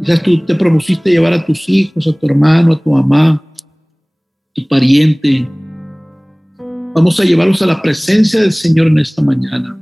Quizás tú te propusiste llevar a tus hijos, a tu hermano, a tu mamá, a tu pariente. Vamos a llevarlos a la presencia del Señor en esta mañana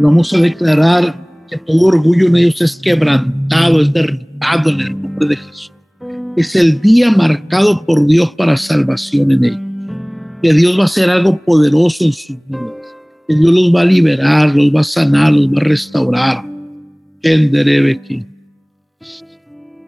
vamos a declarar que todo orgullo en ellos es quebrantado, es derribado en el nombre de Jesús. Es el día marcado por Dios para salvación en ellos. Que Dios va a hacer algo poderoso en sus vidas. Que Dios los va a liberar, los va a sanar, los va a restaurar.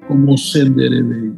Como senderebe.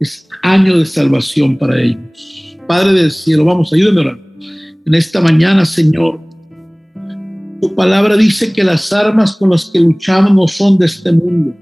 Es año de salvación para ellos. Padre del cielo, vamos, a orar. En esta mañana, Señor, tu palabra dice que las armas con las que luchamos no son de este mundo,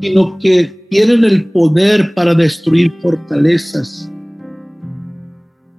sino que tienen el poder para destruir fortalezas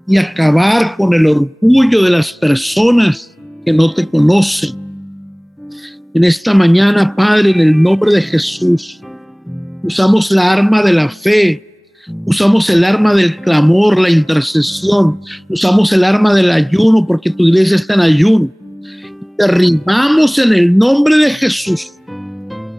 y acabar con el orgullo de las personas que no te conocen. En esta mañana, Padre, en el nombre de Jesús, usamos la arma de la fe Usamos el arma del clamor, la intercesión. Usamos el arma del ayuno porque tu iglesia está en ayuno. Derribamos en el nombre de Jesús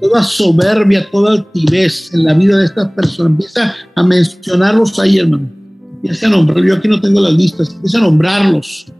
toda soberbia, toda altivez en la vida de estas personas. Empieza a mencionarlos ahí, hermano. Empiece a nombrar, yo aquí no tengo las listas, empiece a nombrarlos,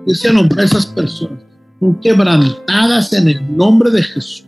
empiece a nombrar esas personas. Son quebrantadas en el nombre de Jesús.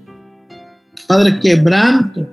Padre, quebranto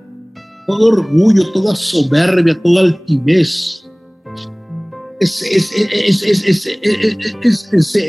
todo orgullo, toda soberbia, toda altivez. Ese,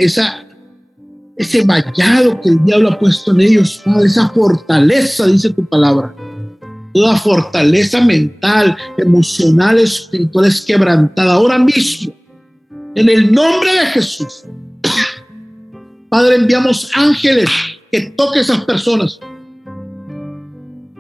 esa, ese vallado que el diablo ha puesto en ellos, Padre, esa fortaleza, dice tu palabra toda fortaleza mental, emocional, espiritual es quebrantada ahora mismo. En el nombre de Jesús. Padre, enviamos ángeles que toquen a esas personas,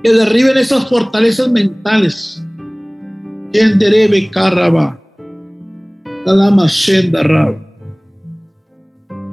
que derriben esas fortalezas mentales.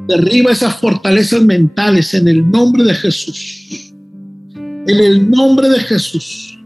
Derriba esas fortalezas mentales en el nombre de Jesús. En el nombre de Jesús.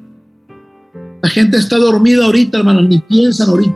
La gente está dormida ahorita, hermanos, ni piensan ahorita.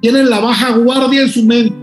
Tienen la baja guardia en su mente.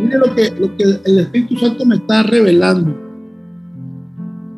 Mire lo que, lo que el Espíritu Santo me está revelando.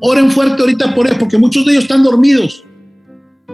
Oren fuerte ahorita por eso, porque muchos de ellos están dormidos.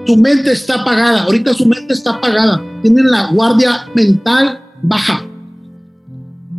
Su mente está apagada. Ahorita su mente está apagada. Tienen la guardia mental baja.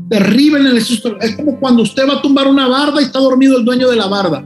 Derriben el susto. Es como cuando usted va a tumbar una barda y está dormido el dueño de la barda.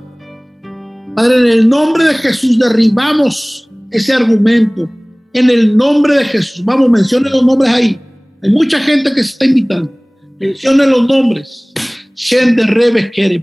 Padre, en el nombre de Jesús derribamos ese argumento. En el nombre de Jesús. Vamos, mencione los nombres ahí. Hay mucha gente que se está invitando. Mencione los nombres.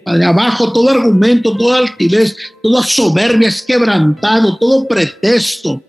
Padre. Abajo todo argumento, toda altivez, toda soberbia es quebrantado, todo pretexto,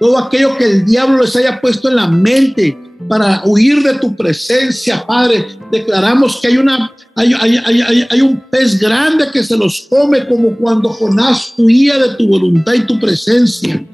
todo aquello que el diablo les haya puesto en la mente para huir de tu presencia, Padre. Declaramos que hay, una, hay, hay, hay, un pez grande que se los come como cuando Jonás huía de tu voluntad y tu presencia.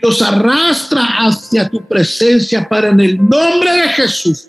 Los arrastra hacia tu presencia, Padre, en el nombre de Jesús.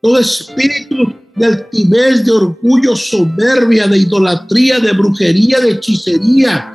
Todo espíritu de altivez, de orgullo, soberbia, de idolatría, de brujería, de hechicería,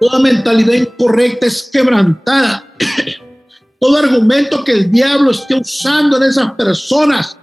toda mentalidad incorrecta es quebrantada todo argumento que el diablo esté usando en esas personas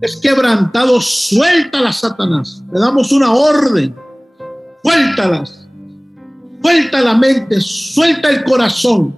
es quebrantado. Suéltalas, Satanás. Le damos una orden. Suéltalas. Suelta la mente, suelta el corazón.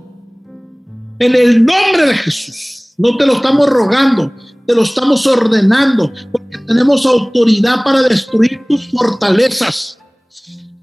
En el nombre de Jesús. No te lo estamos rogando, te lo estamos ordenando, porque tenemos autoridad para destruir tus fortalezas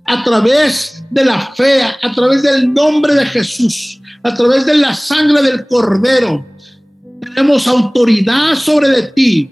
a través de la fe, a través del nombre de Jesús a través de la sangre del cordero. Tenemos autoridad sobre de ti.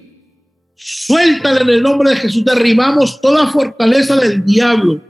Suéltale en el nombre de Jesús. Derribamos toda fortaleza del diablo.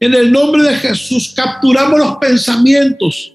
En el nombre de Jesús capturamos los pensamientos.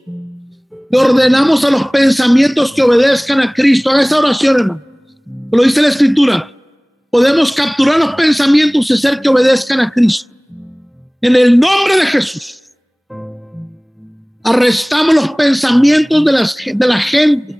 Le ordenamos a los pensamientos que obedezcan a Cristo. Haga esa oración, hermano. Lo dice la Escritura. Podemos capturar los pensamientos y hacer que obedezcan a Cristo. En el nombre de Jesús. Arrestamos los pensamientos de, las, de la gente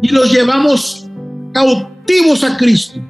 y los llevamos cautivos a Cristo.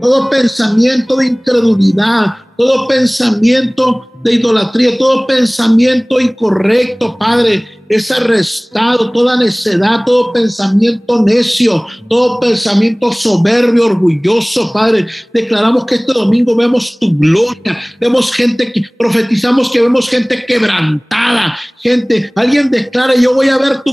Todo pensamiento de incredulidad, todo pensamiento de idolatría, todo pensamiento incorrecto, Padre, es arrestado, toda necedad, todo pensamiento necio, todo pensamiento soberbio, orgulloso, Padre. Declaramos que este domingo vemos tu gloria, vemos gente que profetizamos que vemos gente quebrantada, gente, alguien declare, yo voy a ver tu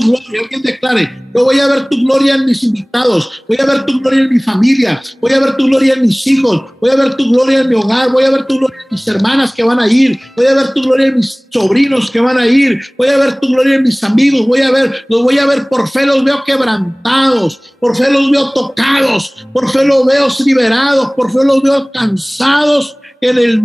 gloria, alguien declare, yo voy a ver tu gloria en mis invitados, voy a ver tu gloria en mi familia, voy a ver tu gloria en mis hijos, voy a ver tu gloria en mi hogar, voy a ver tu gloria en mis hermanas que van a ir, voy a ver tu gloria en mis sobrinos que van a ir, voy a ver tu gloria en mis amigos, voy a ver, los voy a ver por fe, los veo quebrantados, por fe los veo tocados, por fe los veo liberados, por fe los veo cansados en el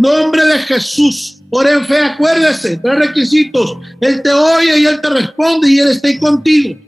nombre de Jesús. Por en fe, acuérdese, tres requisitos. Él te oye y Él te responde y Él está contigo.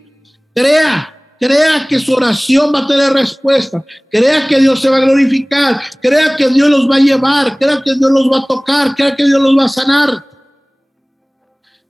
Crea, crea que su oración va a tener respuesta. Crea que Dios se va a glorificar. Crea que Dios los va a llevar. Crea que Dios los va a tocar. Crea que Dios los va a sanar.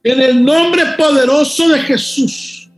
En el nombre poderoso de Jesús.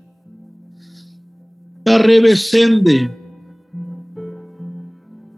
Revesende.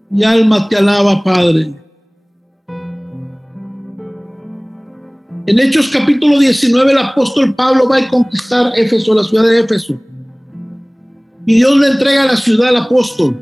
Mi alma te alaba, Padre. En Hechos capítulo 19, el apóstol Pablo va a conquistar Éfeso, la ciudad de Éfeso. Y Dios le entrega la ciudad al apóstol.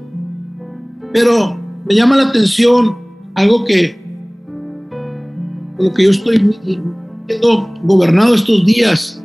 Pero me llama la atención algo que, lo que yo estoy siendo gobernado estos días,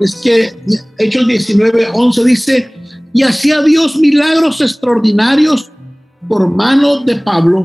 es que Hechos 19, 11 dice, y hacía Dios milagros extraordinarios por mano de Pablo,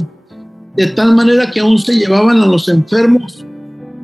de tal manera que aún se llevaban a los enfermos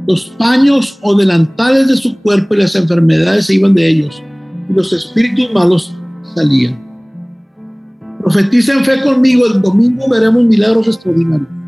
los paños o delantales de su cuerpo y las enfermedades se iban de ellos, y los espíritus malos salían. Profetiza en fe conmigo, el domingo veremos milagros extraordinarios.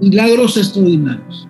Milagros extraordinarios.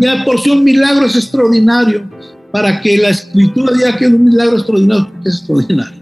Ya por si un milagro es extraordinario, para que la escritura diga que es un milagro extraordinario,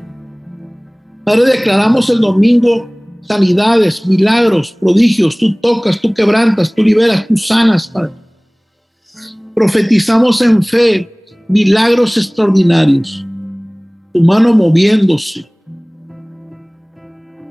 porque declaramos el domingo sanidades, milagros, prodigios. Tú tocas, tú quebrantas, tú liberas, tú sanas, Padre. Profetizamos en fe milagros extraordinarios. Tu mano moviéndose,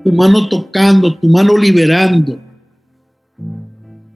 tu mano tocando, tu mano liberando,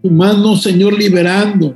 tu mano, Señor, liberando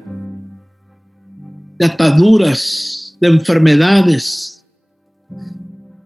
de ataduras, de enfermedades,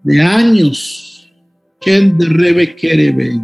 de años. ¿Quién de Rebe quiere?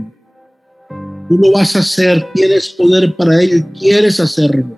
Tú lo vas a hacer, tienes poder para ello quieres hacerlo.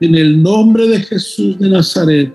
En el nombre de Jesús de Nazaret,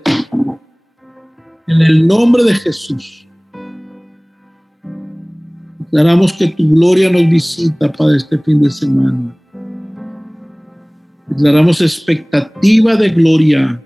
en el nombre de Jesús, declaramos que tu gloria nos visita para este fin de semana. Declaramos expectativa de gloria,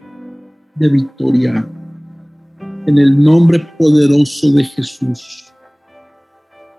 de victoria, en el nombre poderoso de Jesús.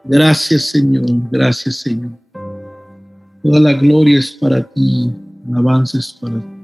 Gracias Señor, gracias Señor. Toda la gloria es para ti, alabanza es para ti.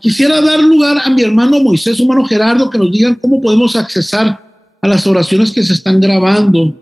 Quisiera dar lugar a mi hermano Moisés, su hermano Gerardo, que nos digan cómo podemos accesar a las oraciones que se están grabando,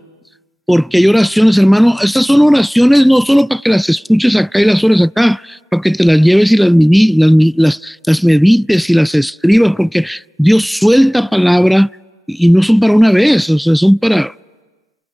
porque hay oraciones, hermano. Estas son oraciones no solo para que las escuches acá y las ores acá, para que te las lleves y las, medites y las escribas, porque Dios suelta palabra y no son para una vez, o sea, son para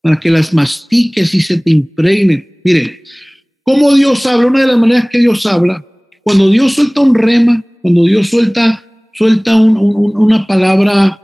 para que las mastiques y se te impregnen. Mire, cómo Dios habla, una de las maneras que Dios habla, cuando Dios suelta un rema, cuando Dios suelta, suelta una palabra,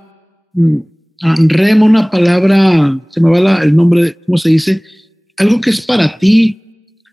mm, rema, una palabra, se me va el nombre, ¿cómo se dice? Algo que es para ti,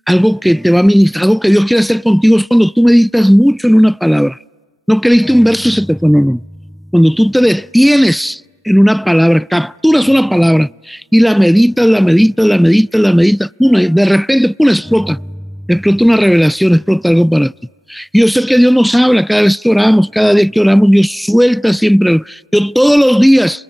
algo que te va a ministrar, algo que Dios quiere hacer contigo, es cuando tú meditas mucho en una palabra. No que leíste un verso y se te fue, no, no. Cuando tú te detienes en una palabra, capturas una palabra y la meditas, la meditas, la meditas, la meditas, una, de repente, explota, explota una revelación, explota algo para ti. Yo sé que Dios nos habla cada vez que oramos, cada día que oramos, Dios suelta siempre. Yo todos los días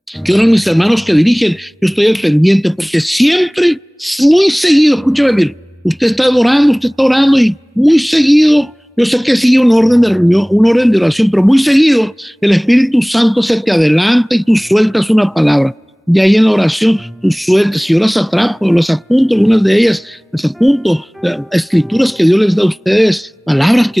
que oran mis hermanos que dirigen, yo estoy al pendiente porque siempre, muy seguido, escúchame bien, usted está orando, usted está orando y muy seguido yo sé que sigue un orden de reunión, un orden de oración, pero muy seguido el Espíritu Santo se te adelanta y tú sueltas una palabra. Y ahí en la oración tú sueltas, y yo las atrapo, las apunto, algunas de ellas, las apunto, eh, escrituras que Dios les da a ustedes, palabras que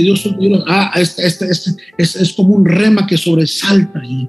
Dios, Dios ah, este, este, este, es, es, como un rema que sobresalta. Y,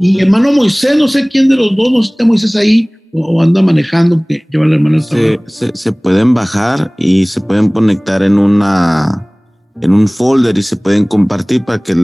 y hermano Moisés, no sé quién de los dos, no sé si está Moisés ahí, o, anda manejando que lleva el hermano se, se, se, pueden bajar y se pueden conectar en una en un folder y se pueden compartir para que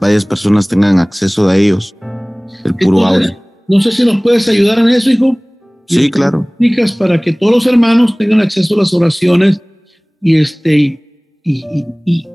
varias personas tengan acceso a ellos. El puro audio. No sé si nos puedes ayudar en eso, hijo. Sí, claro. Para que todos los hermanos tengan acceso a las oraciones y este y, y,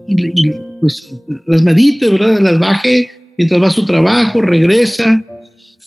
pues las medite, ¿verdad? Las baje mientras va a su trabajo, regresa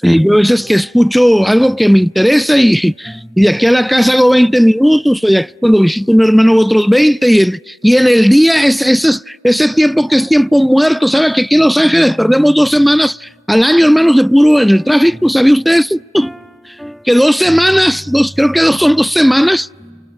y yo a veces que escucho algo que me interesa y, y, de aquí a la casa hago 20 minutos, o de aquí cuando visito a un hermano otros 20, y en, y en el día es, ese, ese tiempo que es tiempo muerto, ¿sabe que aquí en Los Ángeles perdemos dos semanas al año, hermanos, de puro en el tráfico? ¿Sabía usted eso? que dos semanas, dos, creo que dos, son dos semanas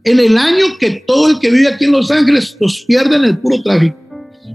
en el año que todo el que vive aquí en Los Ángeles los pierde en el puro tráfico.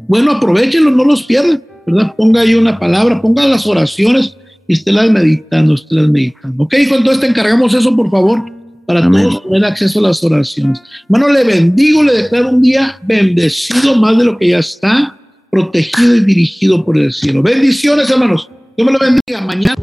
Bueno, aprovechenlo, no los pierden, ¿verdad? Ponga ahí una palabra, ponga las oraciones y estélas meditando, estélas meditando. Ok, hijo, entonces te encargamos eso, por favor, para todos tener acceso a las oraciones. Hermano, le bendigo, le declaro un día bendecido más de lo que ya está, protegido y dirigido por el cielo. Bendiciones, hermanos. Dios me lo bendiga. Mañana.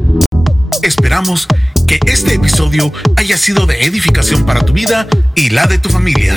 Esperamos que este episodio haya sido de edificación para tu vida y la de tu familia.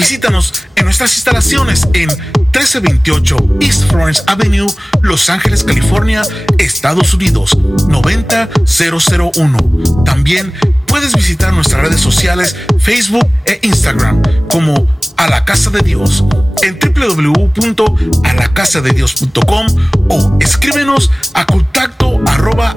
Visítanos en nuestras instalaciones en 1328 East Florence Avenue, Los Ángeles, California, Estados Unidos 90001. También puedes visitar nuestras redes sociales Facebook e Instagram como a la casa de Dios en www.alacasadedios.com o escríbenos a contacto arroba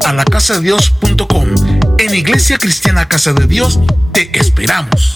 alacasadedios.com. En Iglesia Cristiana Casa de Dios te esperamos.